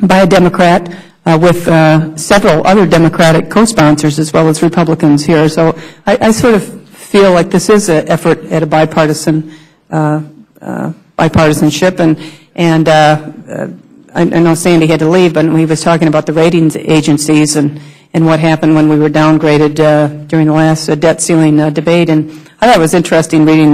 by a Democrat, uh, with uh, several other Democratic co-sponsors as well as Republicans here. So I I sort of feel like this is an effort at a bipartisan, uh, uh, bipartisanship. And and uh, uh, I I know Sandy had to leave, but he was talking about the ratings agencies and and what happened when we were downgraded uh, during the last uh, debt ceiling uh, debate. And I thought it was interesting reading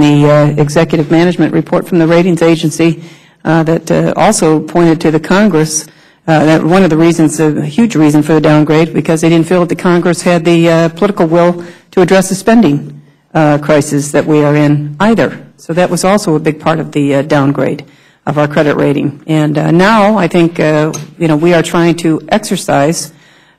the uh, executive management report from the ratings agency uh, that uh, also pointed to the Congress, that one of the reasons, a huge reason for the downgrade, because they didn't feel that the Congress had the political will to address the spending crisis that we are in either. So that was also a big part of the downgrade of our credit rating. And now, I think, you know, we are trying to exercise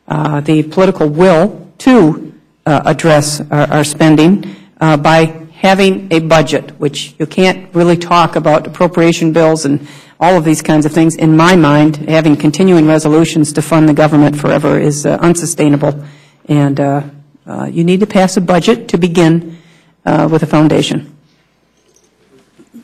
the political will to uh, address our spending uh, by having a budget, which you can't really talk about appropriation bills and all of these kinds of things. In my mind, having continuing resolutions to fund the government forever is uh, unsustainable, and uh, uh, you need to pass a budget to begin uh, with a foundation.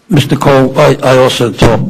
Mr. Cole, I, I also talk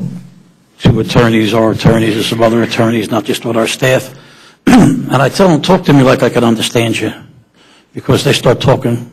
to attorneys, our attorneys, and some other attorneys, not just with our staff, and I tell them, talk to me like I can understand you, because they start talking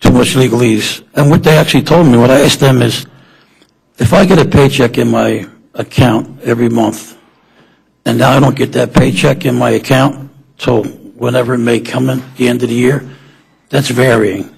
too much legalese. And what they actually told me, what I asked them is, if I get a paycheck in my account every month, and now I don't get that paycheck in my account till whenever it may come in, the end of the year, that's varying.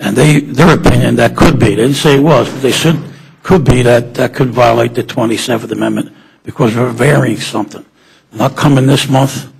And they, their opinion, that could be, they didn't say it was, but they said, could be that that could violate the 27th Amendment because we're varying something. Not coming this month,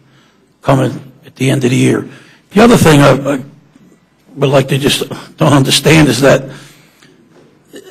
coming at the end of the year. The other thing I, I would like to just don't understand is that,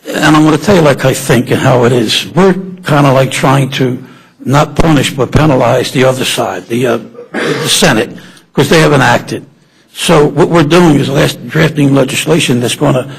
and I'm going to tell you like I think and how it is, we're kind of like trying to not punish but penalize the other side, the, uh, the Senate, because they haven't acted. So what we're doing is last drafting legislation that's going to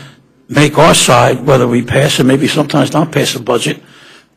make our side, whether we pass it, maybe sometimes not pass a budget,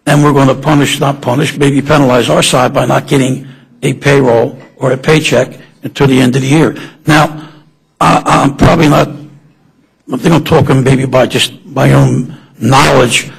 and we're going to punish, not punish, maybe penalize our side by not getting a payroll or a paycheck until the end of the year. Now, I, I'm probably not, I think I'm talking maybe by just my own knowledge.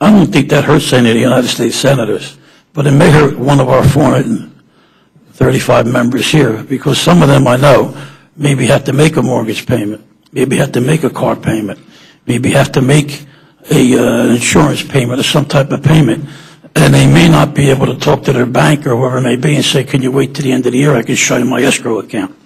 I don't think that hurts any of the United States senators, but it may hurt one of our 435 members here, because some of them I know maybe have to make a mortgage payment, maybe have to make a car payment, maybe have to make a uh, insurance payment or some type of payment, and they may not be able to talk to their bank or whoever it may be and say, can you wait to the end of the year, I can show you my escrow account.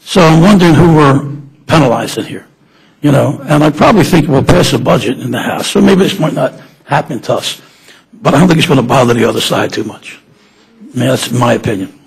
So I'm wondering who we're penalizing here, you know, and I probably think we'll pass a budget in the House, so maybe this might not happen to us, but I don't think it's going to bother the other side too much. I mean, that's my opinion.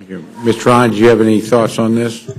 Mr. Ryan, do you have any thoughts on this?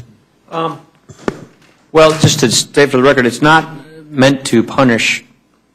Well, just to state for the record, it's not meant to punish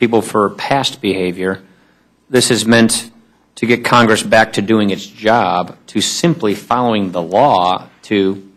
people for past behavior. This is meant to get Congress back to doing its job, to simply following the law, to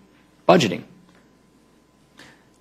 budgeting.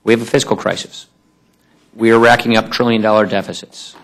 We have a fiscal crisis. We are racking up trillion-dollar deficits.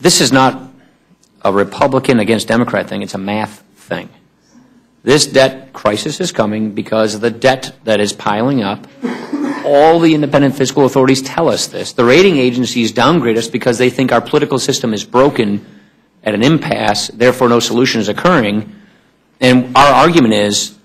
This is not a Republican against Democrat thing, it's a math thing. This debt crisis is coming because of the debt that is piling up. All the independent fiscal authorities tell us this. The rating agencies downgrade us because they think our political system is broken at an impasse, therefore no solution is occurring. And our argument is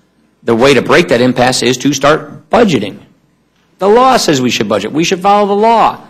the way to break that impasse is to start budgeting. The law says we should budget. We should follow the law.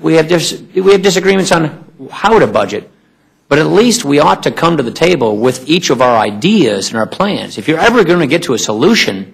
We have, dis- we have disagreements on how to budget. But at least we ought to come to the table with each of our ideas and our plans. If you're ever going to get to a solution,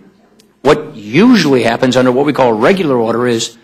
what usually happens under what we call regular order is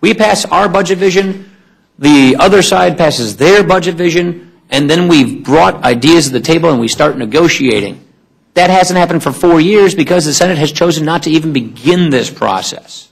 we pass our budget vision, the other side passes their budget vision, and then we've brought ideas to the table and we start negotiating. That hasn't happened for four years because the Senate has chosen not to even begin this process.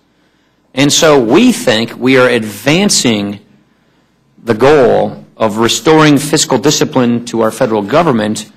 And so we think we are advancing the goal of restoring fiscal discipline to our federal government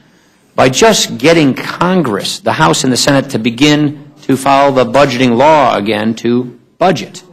by just getting Congress, the House and the Senate, to begin to follow the budgeting law again to budget.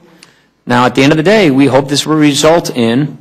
Now, at the end of the day, we hope this will result in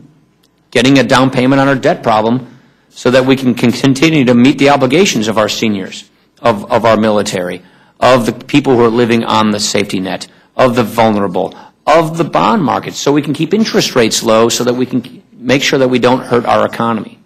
getting a down payment on our debt problem so that we can can continue to meet the obligations of our seniors, of, of our military, of the people who are living on the safety net, of the vulnerable, of the bond market, so we can keep interest rates low so that we can make sure that we don't hurt our economy.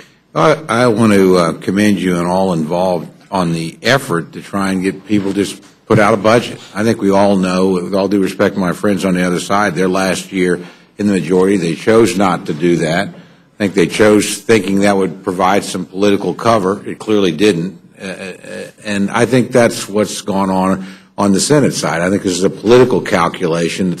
I, I want to uh, commend you and all involved on the effort to try and get people just put out a budget. I think we all know, with all due respect to my friends on the other side, their last year in the majority, they chose not to do that. I think they chose thinking that would provide some political cover. It clearly didn't. Uh, uh, and I think that's what's gone on on the Senate side. I think this is a political calculation that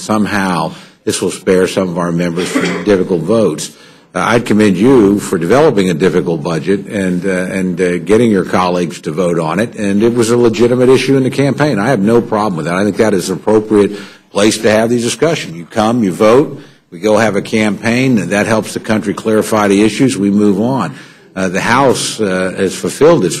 somehow this will spare some of our members from difficult votes. I'd commend you for developing a difficult budget and uh, and uh, getting your colleagues to vote on it. And it was a legitimate issue in the campaign. I have no problem with that. I think that is an appropriate place to have these discussions. You come, you vote, we go have a campaign, and that helps the country clarify the issues. We move on. Uh, The House uh, has fulfilled its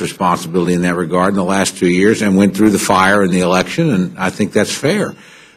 responsibility in that regard in the last two years and went through the fire in the election, and I think that's fair.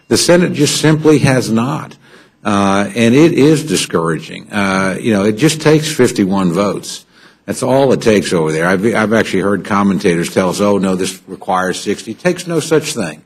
The Senate just simply has not. Uh, And it is discouraging. Uh, You know, it just takes 51 votes. That's all it takes over there. I've, I've actually heard commentators tell us, oh, no, this requires 60. It takes no such thing.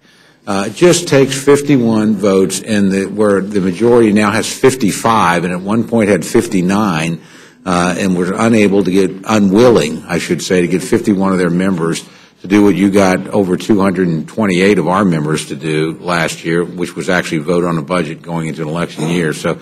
Uh, It just takes 51 votes, and the, where the majority now has 55, and at one point had 59, uh, and was unable to get, unwilling, I should say, to get 51 of their members to do what you got over 228 of our members to do last year, which was actually vote on a budget going into an election year. So,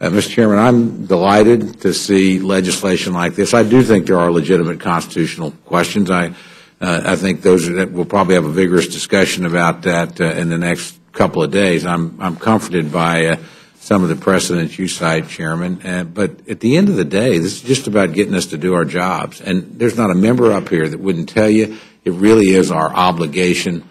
uh, Mr. Chairman, I'm delighted to see legislation like this. I do think there are legitimate constitutional questions. I, uh, I think those are, we'll probably have a vigorous discussion about that uh, in the next couple of days. I'm, I'm comforted by uh, some of the precedents you cite, Chairman. Uh, but at the end of the day, this is just about getting us to do our jobs. And there's not a member up here that wouldn't tell you it really is our obligation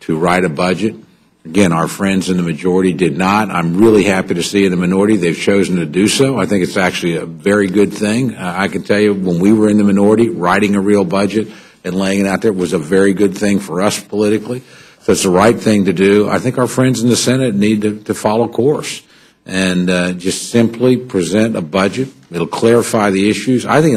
to write a budget. Again, our friends in the majority did not. I'm really happy to see in the minority they've chosen to do so. I think it's actually a very good thing. Uh, I can tell you when we were in the minority, writing a real budget and laying it out there was a very good thing for us politically. So it's the right thing to do. I think our friends in the Senate need to, to follow course and uh, just simply present a budget. It'll clarify the issues. I think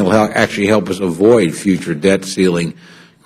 it'll help, actually help us avoid future debt ceiling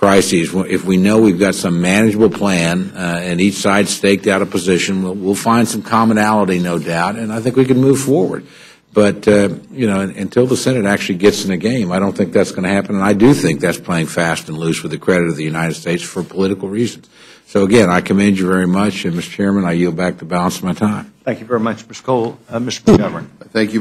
crises. If we know we've got some manageable plan uh, and each side staked out a position, we'll, we'll find some commonality, no doubt, and I think we can move forward. But, uh, you know, until the Senate actually gets in the game, I don't think that's going to happen. And I do think that's playing fast and loose with the credit of the United States for political reasons. So again, I commend you very much, and Mr. Chairman, I yield back the balance of my time. Thank you very much, Mr. Cole. Uh, Mr. McGovern. Thank you,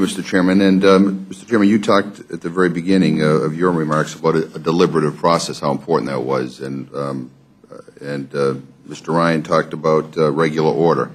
Mr. Chairman. And, um, Mr. Chairman, you talked at the very beginning uh, of your remarks about a, a deliberative process, how important that was. And, um, uh, and uh, Mr. Ryan talked about uh, regular order.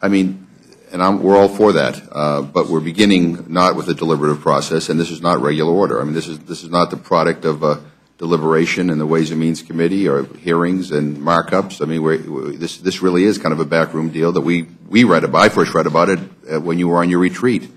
I mean, and I'm, we're all for that, uh, but we're beginning not with a deliberative process, and this is not regular order. I mean, this is, this is not the product of a deliberation in the Ways and Means Committee or hearings and markups. I mean, we're, we this, this really is kind of a backroom deal that we, we read about. I first read about it uh, when you were on your retreat.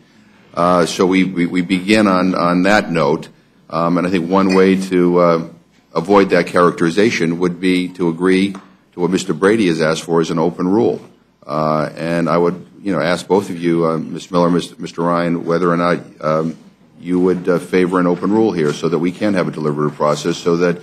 Uh, so we, we, we begin on, on that note, um, and I think one way to uh, avoid that characterization would be to agree to what Mr. Brady has asked for as an open rule. Uh, and I would, you know, ask both of you, uh, Ms. Miller, Mr. Ryan, whether or not um, you would uh, favor an open rule here so that we can have a deliberative process so that,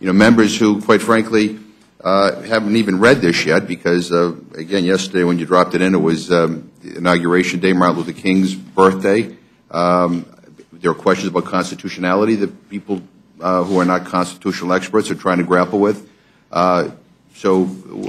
you know, members who, quite frankly, uh, haven't even read this yet because, uh, again, yesterday when you dropped it in, it was um, inauguration day, Martin Luther King's birthday. Um, there are questions about constitutionality that people uh, who are not constitutional experts are trying to grapple with. Uh, so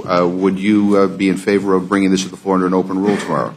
uh, would you be in favor of bringing this to the floor under an open rule tomorrow?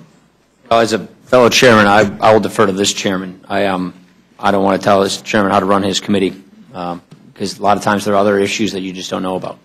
As a fellow chairman, I, I will defer to this chairman. I, um, I don't want to tell this chairman how to run his committee, um, because a lot of times there are other issues that you just don't know about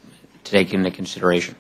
to take into consideration.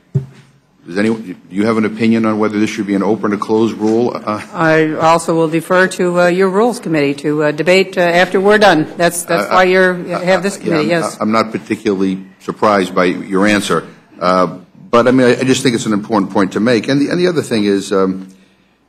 Does anyone, do you have an opinion on whether this should be an open or closed rule? Uh, I also will defer to uh, your Rules Committee to uh, debate uh, after we're done. That's, that's I- why you're, you have this yeah, committee, I'm- yes. I'm not particularly surprised by your answer, Uh, but I mean, I I just think it's an important point to make. And the, and the other thing is, um,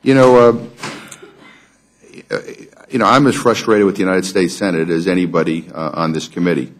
you know, uh, you know, I'm as frustrated with the United States Senate as anybody uh, on this committee.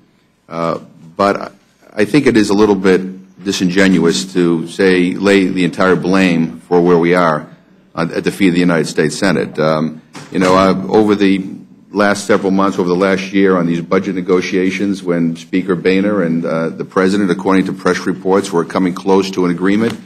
Uh, But I think it is a little bit disingenuous to say, lay the entire blame for where we are at the feet of the United States Senate. Um, You know, uh, over the last several months, over the last year, on these budget negotiations, when Speaker Boehner and uh, the President, according to press reports, were coming close to an agreement,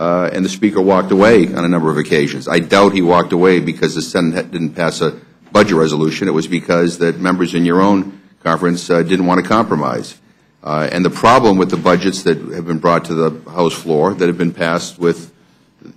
and the Speaker walked away on a number of occasions. I doubt he walked away because the Senate didn't pass a budget resolution. It was because that members in your own conference uh, didn't want to compromise. Uh, And the problem with the budgets that have been brought to the House floor, that have been passed with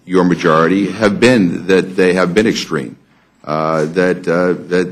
your majority, have been that they have been extreme. Uh, That, uh, that,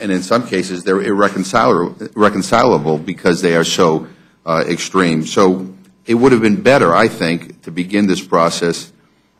and in some cases, they're irreconcilable because they are so uh, extreme. So it would have been better, I think, to begin this process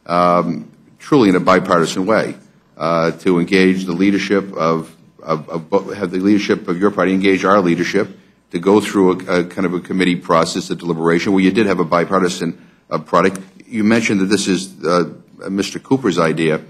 um, truly in a bipartisan way, uh, to engage the leadership of, of, of, have the leadership of your party engage our leadership, to go through a, a kind of a committee process of deliberation where you did have a bipartisan uh, product. You mentioned that this is uh, Mr. Cooper's idea.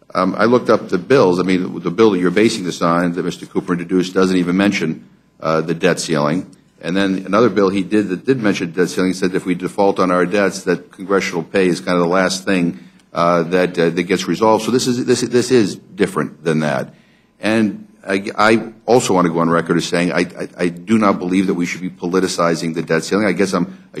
um, I looked up the bills. I mean, the bill that you're basing this on, that Mr. Cooper introduced, doesn't even mention uh, the debt ceiling. And then another bill he did that did mention debt ceiling said if we default on our debts, that congressional pay is kind of the last thing uh, that uh, that gets resolved. So this is this this is different than that. And I, I also want to go on record as saying I, I, I do not believe that we should be politicizing the debt ceiling. I guess I'm I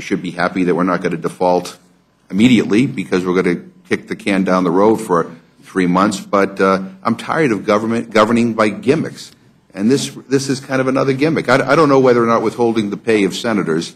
should be happy that we're not going to default immediately because we're going to kick the can down the road for three months. But uh, I'm tired of government governing by gimmicks. And this, this is kind of another gimmick. I, I don't know whether or not withholding the pay of senators,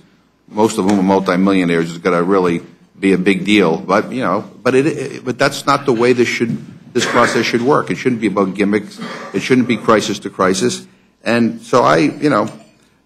most of whom are multimillionaires, is going to really be a big deal. But, you know, but it, it, but that's not the way this should, this process should work. It shouldn't be about gimmicks. It shouldn't be crisis to crisis. And so I, you know,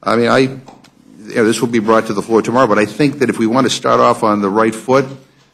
I mean, I, you know, this will be brought to the floor tomorrow, but I think that if we want to start off on the right foot,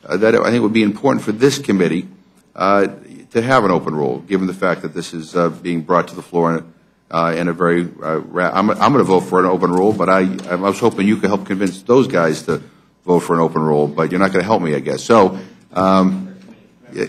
uh, that I think would be important for this committee uh, to have an open rule, given the fact that this is uh, being brought to the floor uh, in a very, uh, ra- I'm, I'm going to vote for an open rule, but I, I was hoping you could help convince those guys to vote for an open rule, but you're not going to help me, I guess. So, um, yeah,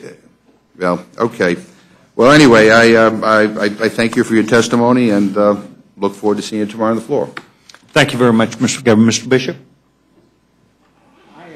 well, okay. Well, anyway, I, um, I, I I thank you for your testimony and uh, look forward to seeing you tomorrow on the floor. Thank you very much, Mr. McGovern. Mr. Bishop? I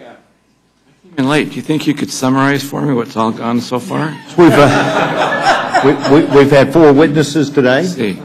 came in late. Do you think you could summarize for me what's all gone so far? We've, uh, we- we- we've had four witnesses today, See.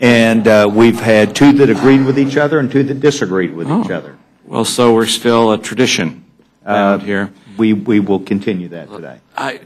And uh, we've had two that agreed with each other and two that disagreed with each Oh. other. Well, so we're still a tradition around here. We, we will continue that today. I,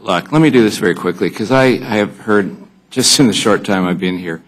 look, let me do this very quickly, because I, I have heard, just in the short time I've been here,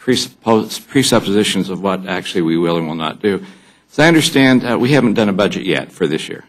presuppos- presuppositions of what actually we will and will not do. As I understand, uh, we haven't done a budget yet for this year.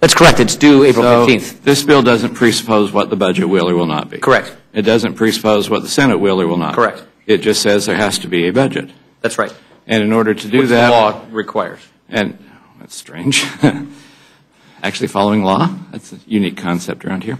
That's correct. It's due April So 15th. This bill doesn't presuppose what the budget will or will not be. Correct. It doesn't presuppose what the Senate will or will not. Correct. It just says there has to be a budget. That's right. And in order to do Which the that. law requires. And that's strange. Actually following law, that's a unique concept around here.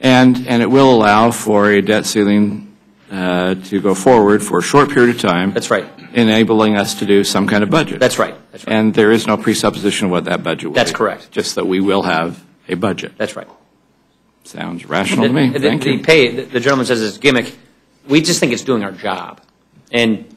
And, and it will allow for a debt ceiling uh, to go forward for a short period of time. That's right. Enabling us to do some kind of budget. That's right. That's right. And there is no presupposition of what that budget will be. That's correct. Just that we will have a budget. That's right. Sounds rational to me. The- Thank the, you. The pay, the gentleman says it's gimmick. We just think it's doing our job. And,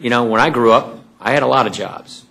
you know, when I grew up, I had a lot of jobs.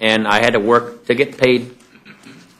And I had to work to get paid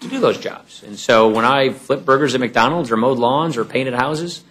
to do those jobs. And so when I flipped burgers at McDonald's or mowed lawns or painted houses,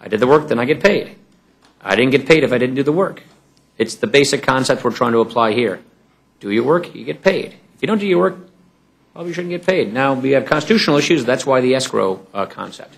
I did the work, then I get paid. I didn't get paid if I didn't do the work. It's the basic concept we're trying to apply here. Do your work, you get paid. If you don't do your work, well, you shouldn't get paid. Now, we have constitutional issues, that's why the escrow uh, concept.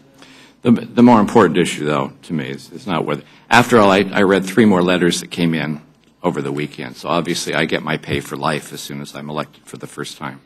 The, the more important issue, though, to me, is, is not whether, after all, I, I read three more letters that came in over the weekend, so obviously I get my pay for life as soon as I'm elected for the first time.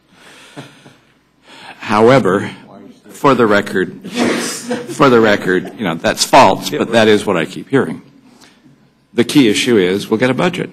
However, for the record, for the record, you know, that's false, but that is what I keep hearing. The key issue is we'll get a budget.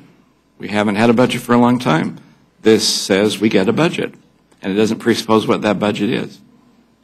We haven't had a budget for a long time. This says we get a budget, and it doesn't presuppose what that budget is.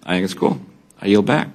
I think it's cool. I yield back.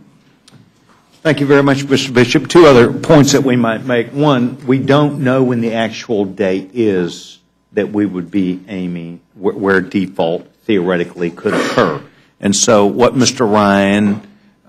Thank you very much, Mr. Bishop. Two other points that we might make. One, we don't know when the actual date is that we would be aiming, where- where default theoretically could occur. And so what Mr. Ryan,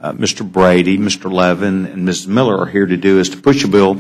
uh, Mr. Brady, Mr. Levin, and Mrs. Miller are here to do is to push a bill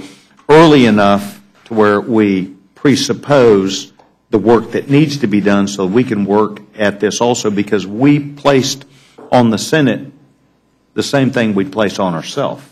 early enough to where we presuppose the work that needs to be done so we can work at this also because we placed on the Senate the same thing we'd place on ourselves,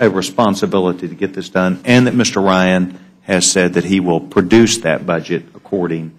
a responsibility to get this done, and that Mr. Ryan has said that he will produce that budget according,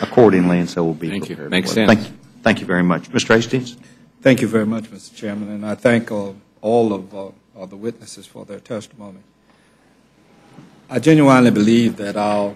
accordingly, and so we'll be Thank you. prepared. Makes sense. Thank you. Thank you very much. Mr. Hastings? Thank you very much, Mr. Chairman, and I thank uh, all of, uh, of the witnesses for their testimony. I genuinely believe that our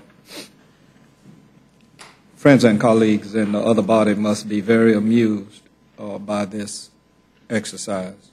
friends and colleagues in the other body must be very amused uh, by this exercise.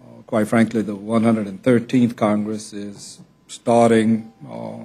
Uh, quite frankly, the 113th Congress is starting uh,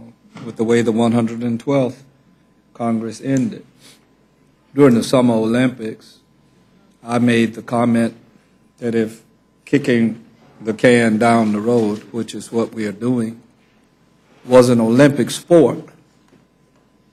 with the way the 112th Congress ended. During the Summer Olympics, I made the comment that if kicking the can down the road, which is what we are doing, was an Olympic sport,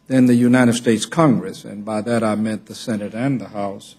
then the United States Congress, and by that I meant the Senate and the House,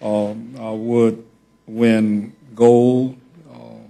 um, uh, would win gold, uh,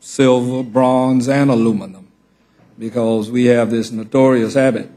silver, bronze, and aluminum, because we have this notorious habit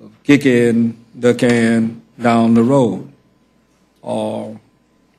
of kicking the can down the road. Uh,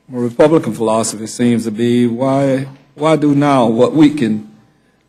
Republican philosophy seems to be why, why do now what we can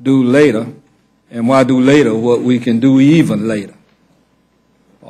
do later, and why do later what we can do even later?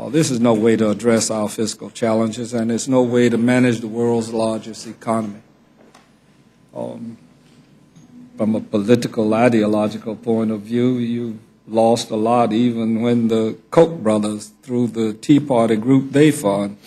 Uh, this is no way to address our fiscal challenges, and it's no way to manage the world's largest economy. Um, from a political, ideological point of view, you lost a lot even when the Koch brothers, through the Tea Party group they fund,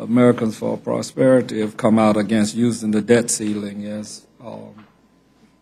Americans for Prosperity, have come out against using the debt ceiling as um,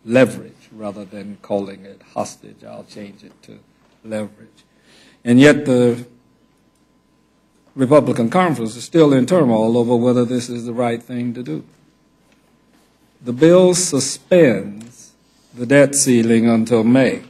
leverage rather than calling it hostage. I'll change it to leverage. And yet the Republican conference is still in turmoil over whether this is the right thing to do. The bill suspends the debt ceiling until May.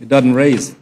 It doesn't raise it.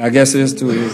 I guess to,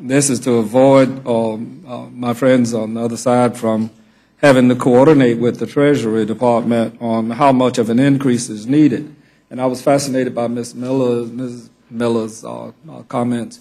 this is to avoid um, uh, my friends on the other side from having to coordinate with the Treasury Department on how much of an increase is needed. And I was fascinated by Ms. Miller, Ms. Miller's uh, uh, comments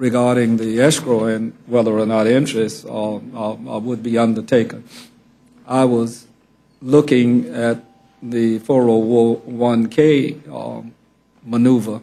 regarding the escrow and whether or not interest uh, uh, uh, would be undertaken. I was looking at the 401k um, maneuver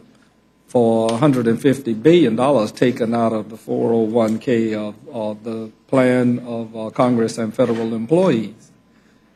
for $150 billion taken out of the 401k of, of the plan of uh, Congress and federal employees.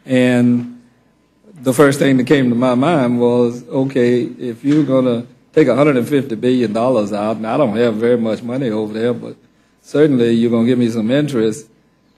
And the first thing that came to my mind was, okay, if you're going to take $150 billion out, and I don't have very much money over there, but certainly you're going to give me some interest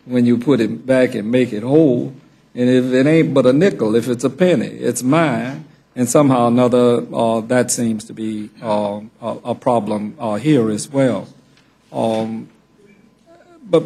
when you put it back and make it whole. And if it ain't but a nickel, if it's a penny, it's mine and somehow or another, uh, that seems to be uh, a, a, problem uh, here as well. Um, but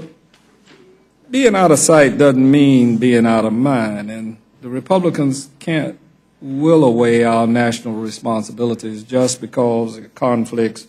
being out of sight doesn't mean being out of mind, and the Republicans can't will away our national responsibilities just because it conflicts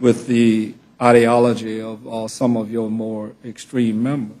with the ideology of uh, some of your more extreme members.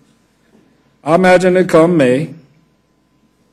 I imagine it come May,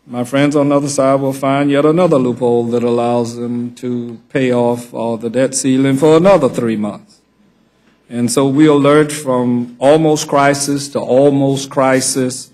my friends on the other side will find yet another loophole that allows them to pay off uh, the debt ceiling for another three months. And so we'll lurch from almost crisis to almost crisis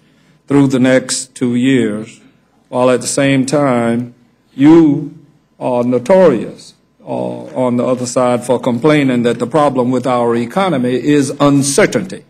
through the next two years, while at the same time, you are notorious uh, on the other side for complaining that the problem with our economy is uncertainty.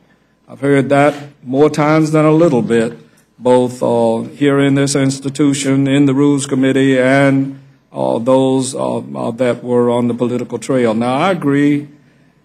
I've heard that more times than a little bit both uh, here in this institution, in the Rules Committee, and uh, those uh, uh that were on the political trail. Now, I agree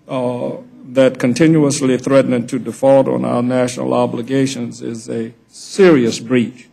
uh, that continuously threatening to default on our national obligations is a serious breach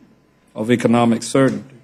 of economic certainty.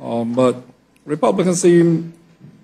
Um, but Republicans seem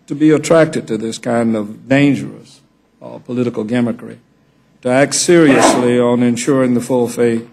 to be attracted to this kind of dangerous uh, political gimmickry, to act seriously on ensuring the full faith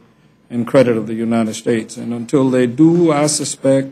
and credit of the United States. And until they do, I suspect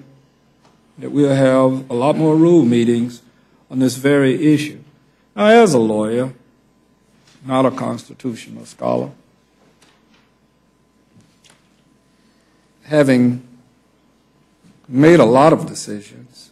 that we'll have a lot more rule meetings on this very issue. Now, as a lawyer, not a constitutional scholar, having made a lot of decisions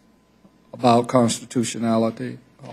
about constitutionality uh,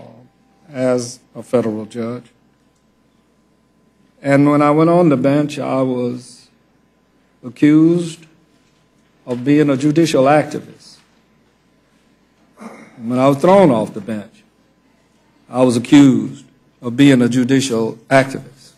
as a federal judge. And when I went on the bench, I was accused of being a judicial activist. When I was thrown off the bench, I was accused of being a judicial activist.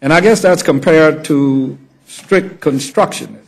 And I guess that's compared to strict constructionists.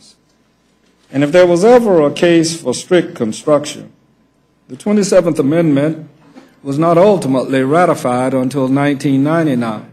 And if there was ever a case for strict construction, the 27th Amendment was not ultimately ratified until 1999.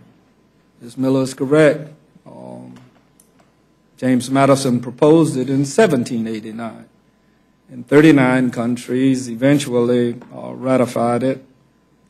Ms. Miller is correct. James Madison proposed it in 1789. And 39 countries eventually uh, ratified it.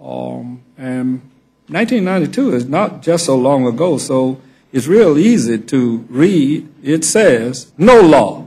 Um, and 1992 is not just so long ago, so it's real easy to read. It says, no law.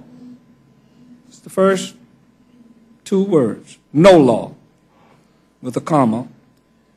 The first two words, no law, with a comma,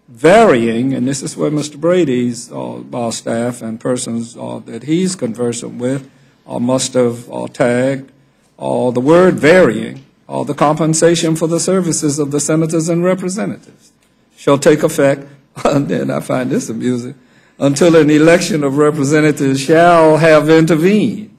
varying, and this is where Mr. Brady's uh, staff and persons uh, that he's conversant with uh, must have uh, tagged uh, the word varying or the compensation for the services of the senators and representatives shall take effect, and then I find this amusing, until an election of representatives shall have intervened.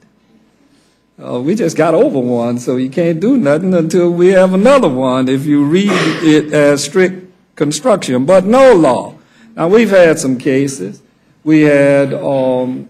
Uh, we just got over one, so you can't do nothing until we have another one if you read it as strict construction, but no law. Now, we've had some cases. We had um,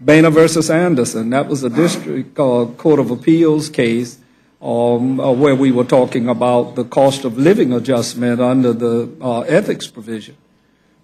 Boehner versus Anderson. That was a district uh, court of appeals case um, uh, where we were talking about the cost of living adjustment under the uh, ethics provision.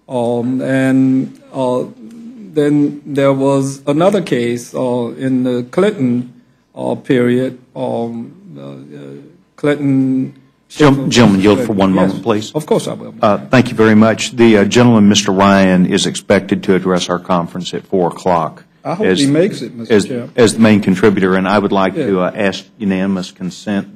Um, and uh, then there was another case uh, in the Clinton uh, period. Um, uh, Clinton. Gentlemen, Gentlemen, yield for one Yes, moment, please. Of course I will. Uh, Thank you very much. The uh, gentleman, Mr. Ryan, is expected to address our conference at 4 o'clock. I hope as- he makes it, Mr. as- Chair. As the main contributor, and I would like to Yeah. uh, ask unanimous consent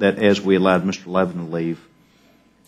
that as we allowed Mr. Levin to leave,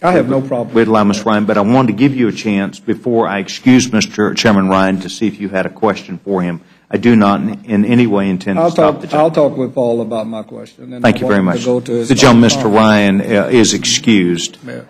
I have no problem. we'd allow Mr. Ryan, but I wanted to give you a chance before I excuse Mr. Chairman Ryan to see if you had a question for him. I do not in- in any way intend to I'll stop talk, the I'll talk with Paul about my question. and Thank I you very him to much. go to his The gentleman, Mr. Ryan, uh, is excused. Mayor.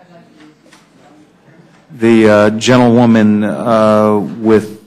The uh, gentlewoman uh, with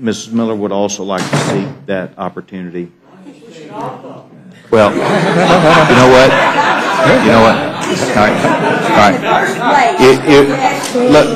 Mrs. Miller would also like to see that opportunity. Well, you know what? You know what? All right, all right. It- it- look,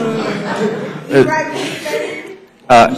uh, uh,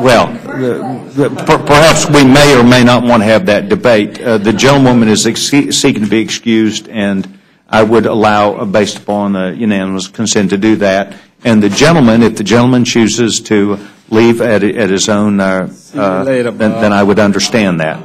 Well, the- the- per- perhaps we may or may not want to have that debate. Uh, The gentlewoman is ex- seeking to be excused, and I would allow, uh, based upon uh, unanimous consent, to do that. And the gentleman, if the gentleman chooses to leave at at his own, uh, uh, later, then then I would understand that.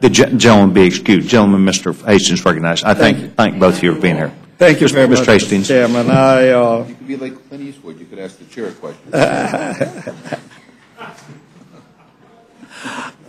The gen- gentleman be excused. Gentleman, Mr. Hastings recognized. I Thank you. thank, thank both of you for being here. Thank you Mr. very much, Mr. Hastings. Mr. Chairman. I, uh, You could be like Clint Eastwood, you could ask the chair a question.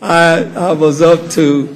I, I was up to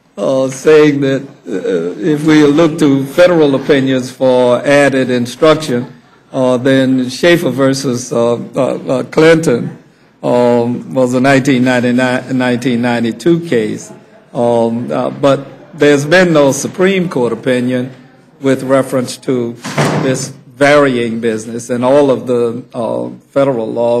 uh, saying that uh, if we look to federal opinions for added instruction, uh, then Schaffer versus uh, uh, uh, Clinton um, was a 1992 case. Um, but there's been no Supreme Court opinion with reference to this varying business, and all of the uh, federal law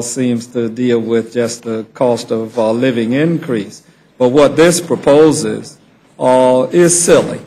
seems to deal with just the cost of uh, living increase. But what this proposes uh, is silly.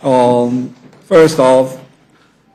Um, first off,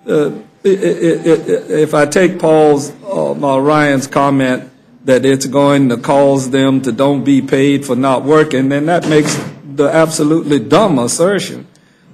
uh, i- i- i- if I take Paul's, uh, Ryan's comment that it's going to cause them to don't be paid for not working, then that makes the absolutely dumb assertion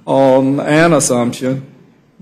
um, and assumption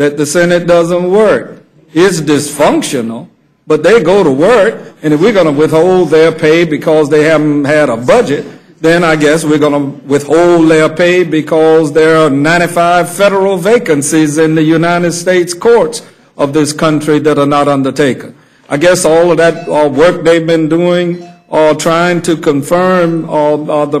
that the Senate doesn't work. It's dysfunctional, but they go to work, and if we're going to withhold their pay because they haven't had a budget, then I guess we're going to withhold their pay because there are 95 federal vacancies in the United States courts of this country that are not undertaken. I guess all of that uh, work they've been doing, uh, trying to confirm uh, uh, the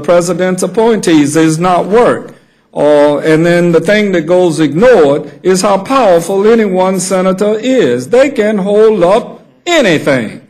president's appointees is not work. Uh, and then the thing that goes ignored is how powerful any one senator is. They can hold up anything.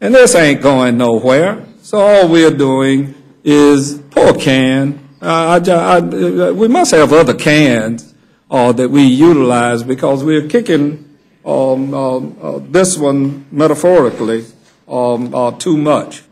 And this ain't going nowhere. So all we're doing is poor can. Uh, I, I, uh, we must have other cans uh, that we utilize because we're kicking um, um, uh, this one metaphorically um, uh, too much.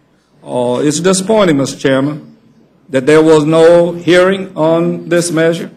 Uh, it's disappointing, Mr. Chairman, that there was no hearing on this measure.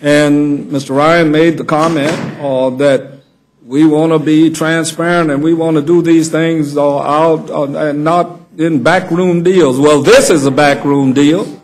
And Mr. Ryan made the comment uh, that we want to be transparent and we want to do these things uh, out uh, and not in backroom deals. Well, this is a backroom deal.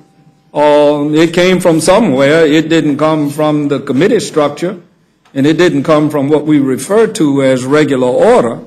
Uh, it came from somewhere. It didn't come from the committee structure, and it didn't come from what we refer to as regular order.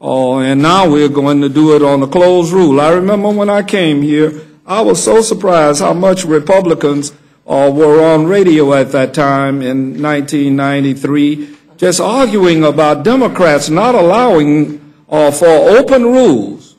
Uh, and now we're going to do it on a closed rule. I remember when I came here, I was so surprised how much Republicans uh, were on radio at that time in 1993, just arguing about Democrats not allowing uh, for open rules.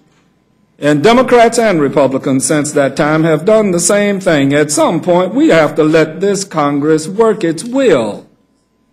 And Democrats and Republicans since that time have done the same thing. At some point, we have to let this Congress work its will.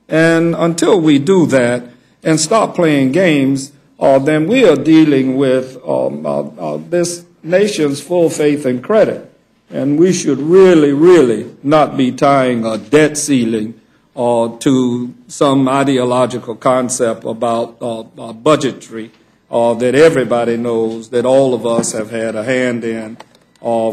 And until we do that and stop playing games, uh, then we are dealing with um, uh, uh, this nation's full faith and credit. And we should really, really not be tying a debt ceiling uh, to some ideological concept about uh, uh, budgetary uh, that everybody knows that all of us have had a hand in uh,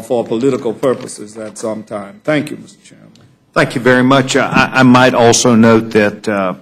for political purposes at some time. Thank you, Mr. Chairman. Thank you very much. I, I might also note that uh,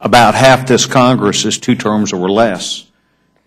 about half this Congress is two terms or less,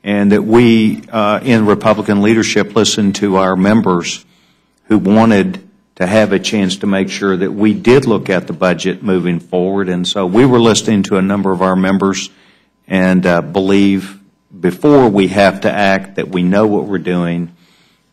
and that we uh, in Republican leadership listened to our members who wanted to have a chance to make sure that we did look at the budget moving forward. And so we were listening to a number of our members and uh, believe before we have to act that we know what we're doing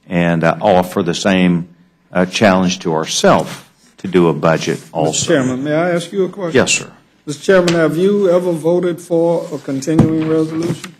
and uh, offer the same uh, challenge to ourselves to do a budget also. Mr. Chairman, may I ask you a question? Yes, sir. Mr. Chairman, have you ever voted for a continuing resolution?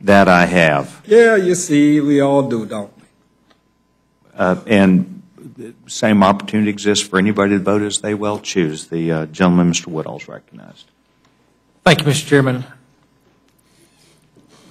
That I have. Yeah, you see, we all do, don't we? Uh, And the same opportunity exists for anybody to vote as they well choose. The uh, gentleman, Mr. Woodall, is recognized. Thank you, Mr. Chairman.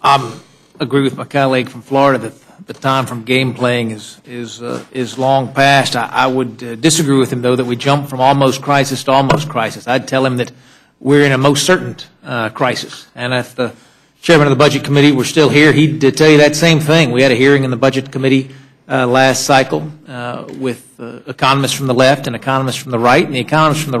I agree with my colleague from Florida that the time from game playing is, is, uh, is long past. I, I would uh, disagree with him, though, that we jump from almost crisis to almost crisis. I'd tell him that we're in a most certain uh, crisis. And if the chairman of the Budget Committee we're still here, he'd uh, tell you that same thing. We had a hearing in the Budget Committee uh, last cycle uh, with uh, economists from the left and economists from the right, and the economists from the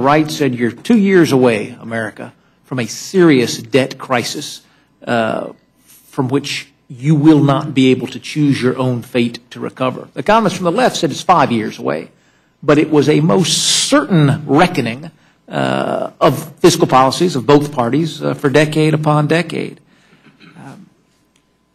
right said, you're two years away, America, from a serious debt crisis uh, from which you will not be able to choose your own fate to recover. The economists from the left said it's five years away, but it was a most certain reckoning uh, of fiscal policies of both parties uh, for decade upon decade.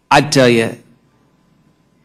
I'd tell you,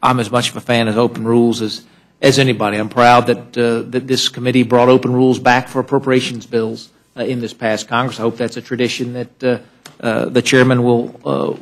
I'm as much of a fan of open rules as, as anybody. I'm proud that, uh, that this committee brought open rules back for appropriations bills uh, in this past Congress. I hope that's a tradition that uh, uh, the chairman will, uh,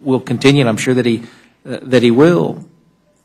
will continue, and I'm sure that he, uh, that he will.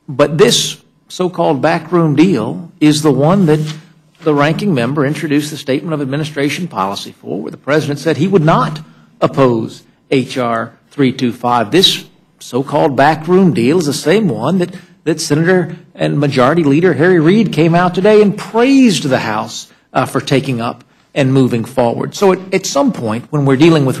But this so-called backroom deal is the one that the ranking member introduced the statement of administration policy for, where the president said he would not oppose H.R. 325. This so-called backroom deal is the same one that, that Senator and Majority Leader Harry Reid came out today and praised the House uh, for taking up and moving forward. So at, at some point, when we're dealing with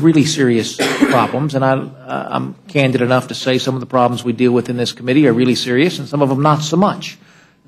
really serious problems, and I, uh, I'm candid enough to say some of the problems we deal with in this committee are really serious, and some of them not so much.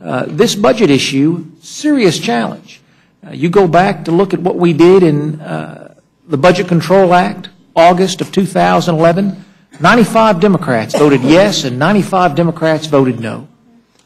Uh, this budget issue, serious challenge. Uh, you go back to look at what we did in uh, the Budget Control Act, August of 2011. 95 Democrats voted yes, and 95 Democrats voted no.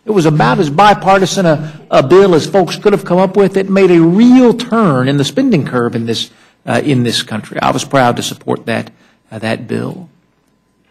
It was about as bipartisan a, a bill as folks could have come up with. It made a real turn in the spending curve in this, uh, in this country. I was proud to support that, uh, that bill.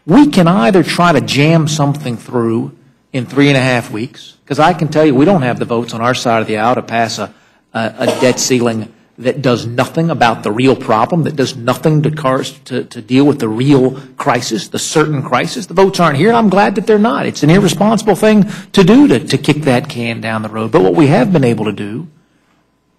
We can either try to jam something through in three and a half weeks, because I can tell you we don't have the votes on our side of the aisle to pass a, a, a debt ceiling that does nothing about the real problem, that does nothing to, cars, to, to deal with the real crisis, the certain crisis. The votes aren't here, and I'm glad that they're not. It's an irresponsible thing to do to, to kick that can down the road. But what we have been able to do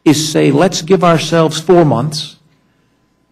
is say, let's give ourselves four months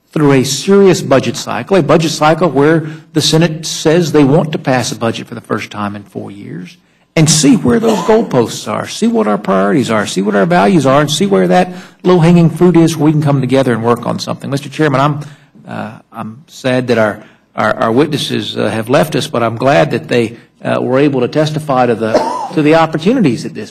through a serious budget cycle, a budget cycle where the Senate says they want to pass a budget for the first time in four years, and see where those goalposts are, see what our priorities are, see what our values are, and see where that low-hanging fruit is where we can come together and work on something. Mr. Chairman, I'm, uh, I'm sad that our, our, our witnesses uh, have left us, but I'm glad that they uh, were able to testify to the, to the opportunities that this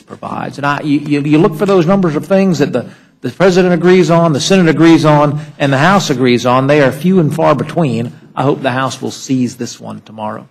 provides. And I, you, you you look for those numbers of things that the, the President agrees on, the Senate agrees on, and the House agrees on. They are few and far between. I hope the House will seize this one tomorrow.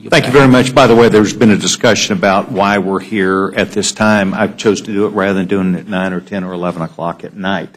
Thank you very much. By the way, there's been a discussion about why we're here at this time. I chose to do it rather than doing it at 9 or 10 or 11 o'clock at night.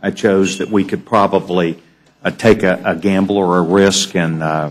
I chose that we could probably uh, take a a gamble or a risk and uh,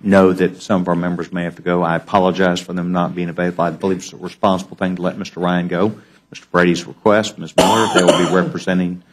know that some of our members may have to go. I apologize for them not being available. I believe it's a responsible thing to let Mr. Ryan go. Mr. Brady's request, Ms. Miller, they will be representing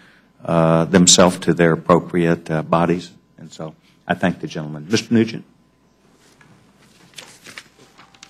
uh, themselves to their appropriate uh, bodies. And so I thank the gentleman. Mr. Nugent.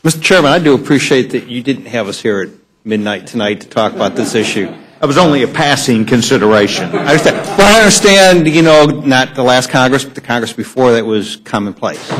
Mr. Chairman, I do appreciate that you didn't have us here at midnight tonight to talk about this issue. That was only a passing consideration. I understand. Well, I understand, you know, not the last Congress, but the Congress before that was commonplace.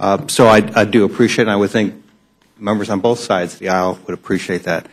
Uh, so I, I do appreciate and I would think members on both sides of the aisle would appreciate that.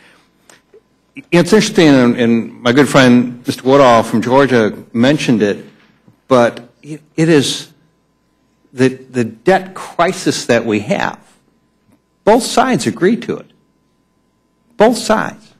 It's interesting, and- and my good friend, Mr. Woodall from Georgia, mentioned it, but it it is the the debt crisis that we have. Both sides agree to it. Both sides.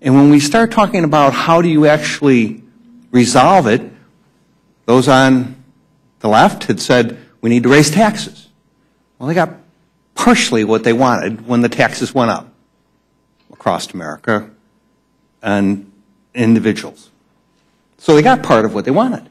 And when we start talking about how do you actually resolve it, those on the left had said, we need to raise taxes. Well, they got partially what they wanted when the taxes went up across America and individuals. So they got part of what they wanted.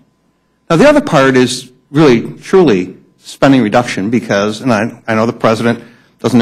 Now, the other part is really, truly spending reduction because, and I, I know the President doesn't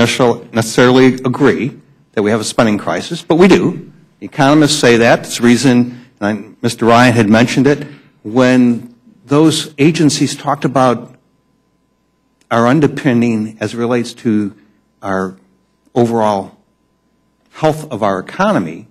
necessarily, agree that we have a spending crisis, but we do. Economists say that. It's the reason, and Mr. Ryan had mentioned it, when those agencies talked about our underpinning as it relates to our overall health of our economy,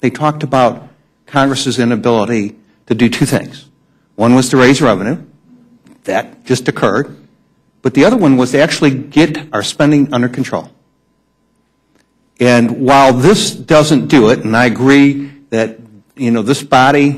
they talked about Congress's inability to do two things. One was to raise revenue. That just occurred. But the other one was to actually get our spending under control. And while this doesn't do it, and I agree that, you know, this body,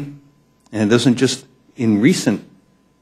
and it isn't just in recent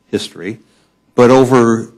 history, but over,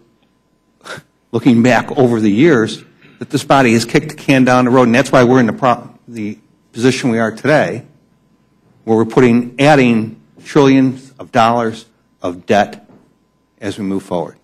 looking back over the years, that this body has kicked the can down the road, and that's why we're in the, the position we are today, where we're putting, adding trillions of dollars of debt as we move forward.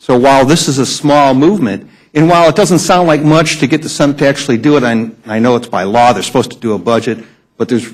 So while this is a small movement, and while it doesn't sound like much to get the Senate to actually do it, I, I know it's by law, they're supposed to do a budget, but there's,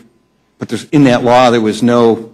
but there's, in that law, there was no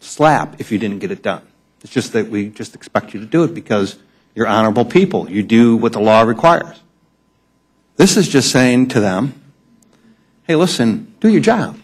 slap if you didn't get it done. It's just that we just expect you to do it because you're honorable people. You do what the law requires. This is just saying to them, hey, listen, do your job.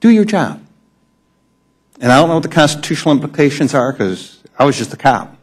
Do your job. And I don't know what the constitutional implications are because I was just a cop.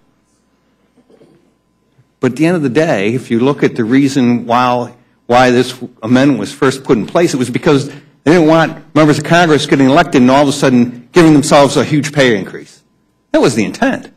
But at the end of the day, if you look at the reason why, why this amendment was first put in place, it was because they didn't want members of Congress getting elected and all of a sudden giving themselves a huge pay increase. That was the intent.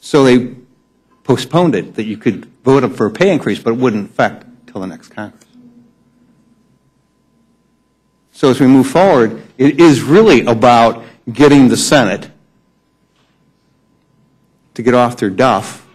So they postponed it, that you could vote up for a pay increase, but it wouldn't affect until the next Congress. So as we move forward, it is really about getting the Senate to get off their duff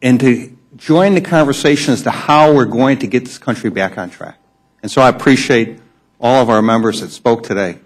and to join the conversation as to how we're going to get this country back on track. And so I appreciate all of our members that spoke today,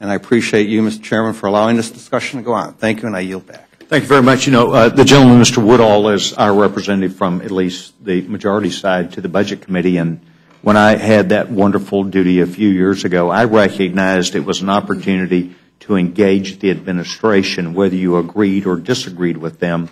and I appreciate you, Mr. Chairman, for allowing this discussion to go on. Thank you, and I yield back. Thank you very much. You know, uh, the gentleman, Mr. Woodall, is our representative from at least the majority side to the Budget Committee, and when I had that wonderful duty a few years ago, I recognized it was an opportunity to engage the administration, whether you agreed or disagreed with them,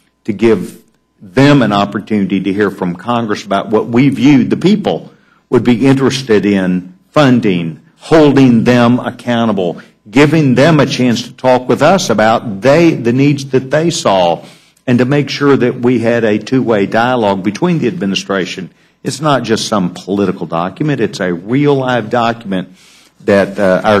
to give them an opportunity to hear from Congress about what we viewed the people would be interested in funding, holding them accountable, giving them a chance to talk with us about they, the needs that they saw, and to make sure that we had a two-way dialogue between the administration. It's not just some political document, it's a real live document that uh, our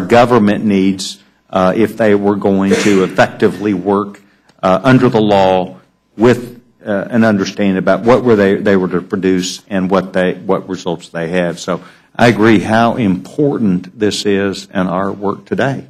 government needs uh, if they were going to effectively work uh, under the law with uh, an understanding about what were they, they were to produce and what they, what results they had. So I agree how important this is in our work today.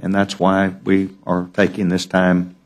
And that's why we are taking this time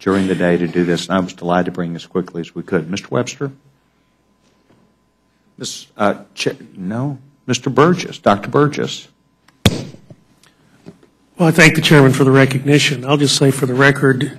during the day to do this. And I was delighted to bring as quickly as we could. Mr. Webster? Ms. Uh, no? Mr. Burgess, Dr. Burgess. Well, I thank the chairman for the recognition. I'll just say for the record,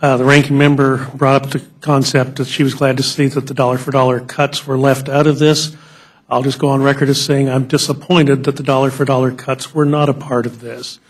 uh, the ranking member brought up the concept that she was glad to see that the dollar for dollar cuts were left out of this. I'll just go on record as saying I'm disappointed that the dollar for dollar cuts were not a part of this.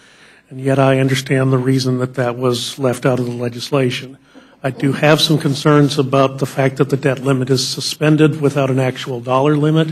And yet I understand the reason that that was left out of the legislation. I do have some concerns about the fact that the debt limit is suspended without an actual dollar limit.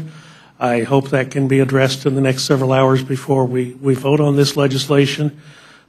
I hope that can be addressed in the next several hours before we, we vote on this legislation.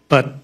But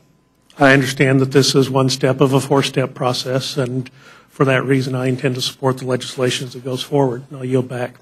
I understand that this is one step of a four-step process, and for that reason, I intend to support the legislation as it goes forward. And I'll yield back.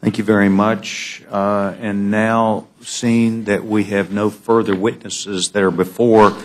Thank you very much. Uh, And now, seeing that we have no further witnesses that are before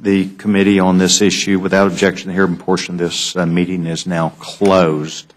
the committee on this issue, without objection, the hearing portion of this uh, meeting is now closed.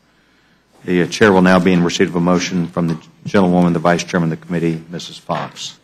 The uh, chair will now be in receipt of a motion from the gentlewoman, the vice chairman of the committee, Mrs. Foxx.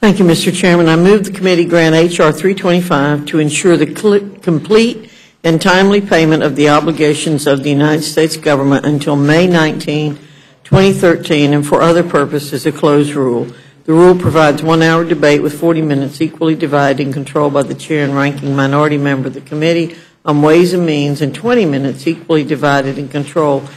Thank you, Mr. Chairman. I move the committee grant H.R. 325 to ensure the complete and timely payment of the obligations of the United States government until May 19, 2013, and for other purposes, a closed rule. The rule provides one-hour debate with 40 minutes equally divided and controlled by the chair and ranking minority member of the committee on Ways and Means, and 20 minutes equally divided and controlled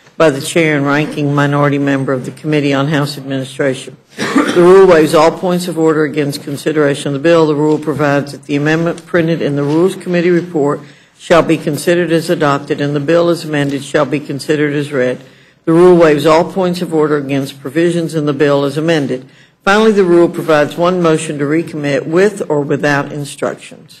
by the chair and ranking minority member of the Committee on House Administration. The rule waives all points of order against consideration of the bill. The rule provides that the amendment printed in the Rules Committee report shall be considered as adopted, and the bill as amended shall be considered as read. The rule waives all points of order against provisions in the bill as amended. Finally, the rule provides one motion to recommit with or without instructions.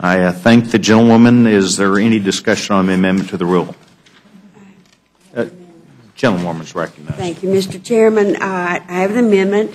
I uh, thank the gentlewoman. Is there any discussion on the amendment to the rule? Uh, Gentlewoman's recognized. Thank you, Mr. Chairman. Uh, I have an amendment.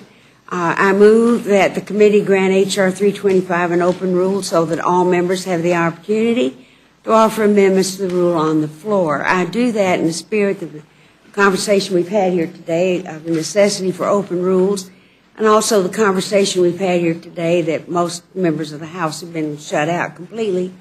Uh, I move that the committee grant H.R. 325 an open rule so that all members have the opportunity to offer amendments to the rule on the floor. I do that in the spirit of the conversation we've had here today, of the necessity for open rules, and also the conversation we've had here today that most members of the House have been shut out completely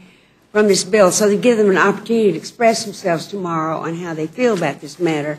from this bill. So to give them an opportunity to express themselves tomorrow on how they feel about this matter,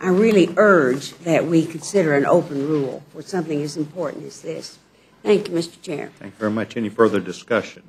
I really urge that we consider an open rule for something as important as this. Thank you, Mr. Chair. Thank you very much. Any further discussion?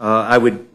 Uh, I would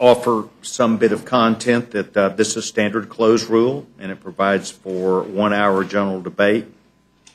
offer some bit of content that uh, this is standard close rule, and it provides for one-hour general debate.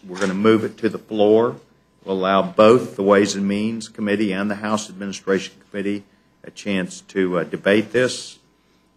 We're going to move it to the floor. We'll allow both the Ways and Means Committee and the House Administration Committee a chance to uh, debate this.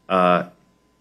Uh,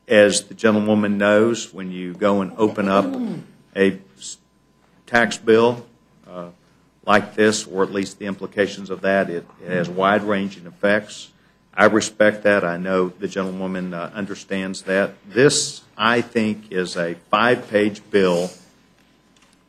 As the gentlewoman knows, when you go and open up a tax bill uh, like this, or at least the implications of that, it it has wide-ranging effects. I respect that. I know the gentlewoman uh, understands that. This, I think, is a five-page bill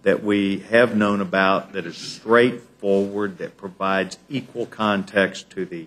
that we have known about that is straightforward, that provides equal context to the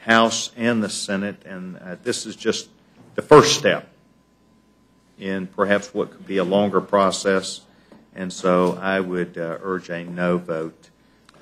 House and the Senate, and uh, this is just the first step in perhaps what could be a longer process, and so I would uh, urge a no vote.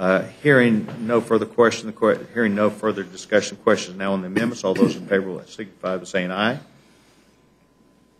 Uh, Hearing no further question, the que- hearing no further discussion, questions now on the amendments, all those in favor will signify by saying aye.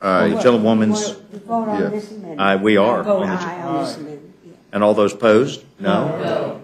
Aye. The gentlewoman's, To vote on this amendment. Aye, we are. Vote aye on this amendment. and all those opposed? No?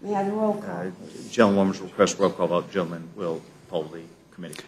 May I have the roll call? Uh, Gentlewoman's request roll call vote, gentlemen will poll the committee.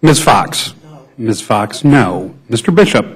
Ms. Foxx? Ms. Foxx, no. Mr. Bishop?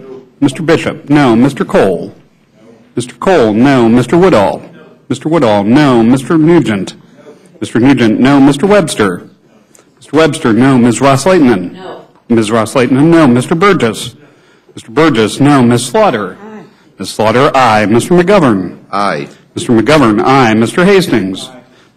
Mr. Bishop, no. Mr. Cole? Mr. Cole, no. Mr. Woodall? Mr. Woodall, no. Mr. Nugent? No. Mr. Nugent, no. Mr. Webster? No. Mr. Webster, no. Ms. Ros-Lehtinen? No. Ms. Ros-Lehtinen, no. Mr. Burgess? Mr. Burgess, no. Ms. Slaughter? Ms. Slaughter, aye. Mr. McGovern? Aye. Mr. McGovern, aye. Mr. Hastings?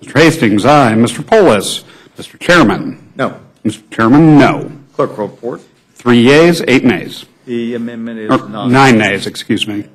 Mr. Hastings, aye. Mr. Polis? Mr. Chairman? No. Mr. Chairman, no. Clerk will report. Three yeas, eight nays. The amendment is Or not. Nine nays, excuse me.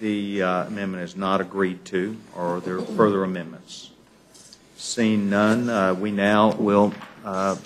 The uh, amendment is not agreed to, or are there further amendments? Seeing none, uh, we now will uh,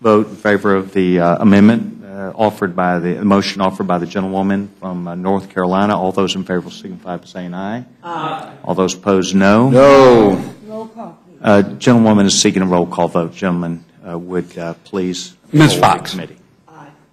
vote in favor of the uh, amendment uh, offered by the, the motion offered by the gentlewoman from uh, North Carolina. All those in favor signify by saying aye. Aye. All those opposed, no. No. Roll call. Uh, Gentlewoman is seeking a roll call vote. Gentlemen, uh, would uh, please. Ms. poll the Foxx. committee.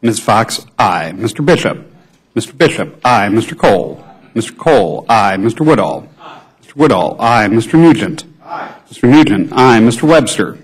Ms. Foxx, aye. Mr. Bishop? Mr. Bishop, aye. Mr. Cole? Mr. Cole, aye. Mr. Woodall? Aye. Mr. Woodall, aye. Mr. Nugent? Aye. Mr. Nugent, aye. Mr. Webster?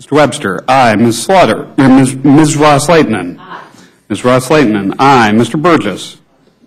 Mr. Webster, aye. Ms. Slaughter, uh, Ms. Ms. Ros-Lehtinen? Aye. Ms. Ros-Lehtinen, aye. Mr. Burgess?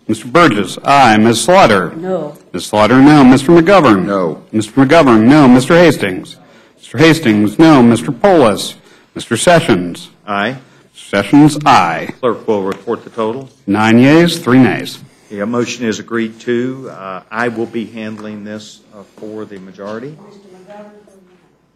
Mr. Burgess, aye. Ms. Slaughter? No. Ms. Slaughter, no. Mr. McGovern? No. Mr. McGovern, no. Mr. Hastings? Mr. Hastings, no. Mr. Polis? Mr. Sessions? Aye. Sessions, aye. Clerk will report the total. Nine yeas, three nays. The motion is agreed to. Uh, I will be handling this uh, for the majority.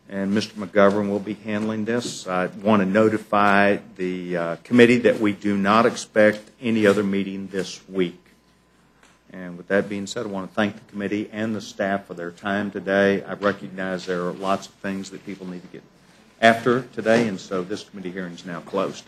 And Mr. McGovern will be handling this. I want to notify the uh, committee that we do not expect any other meeting this week. And with that being said, I want to thank the committee and the staff for their time today. I recognize there are lots of things that people need to get after today, and so this committee hearing is now closed.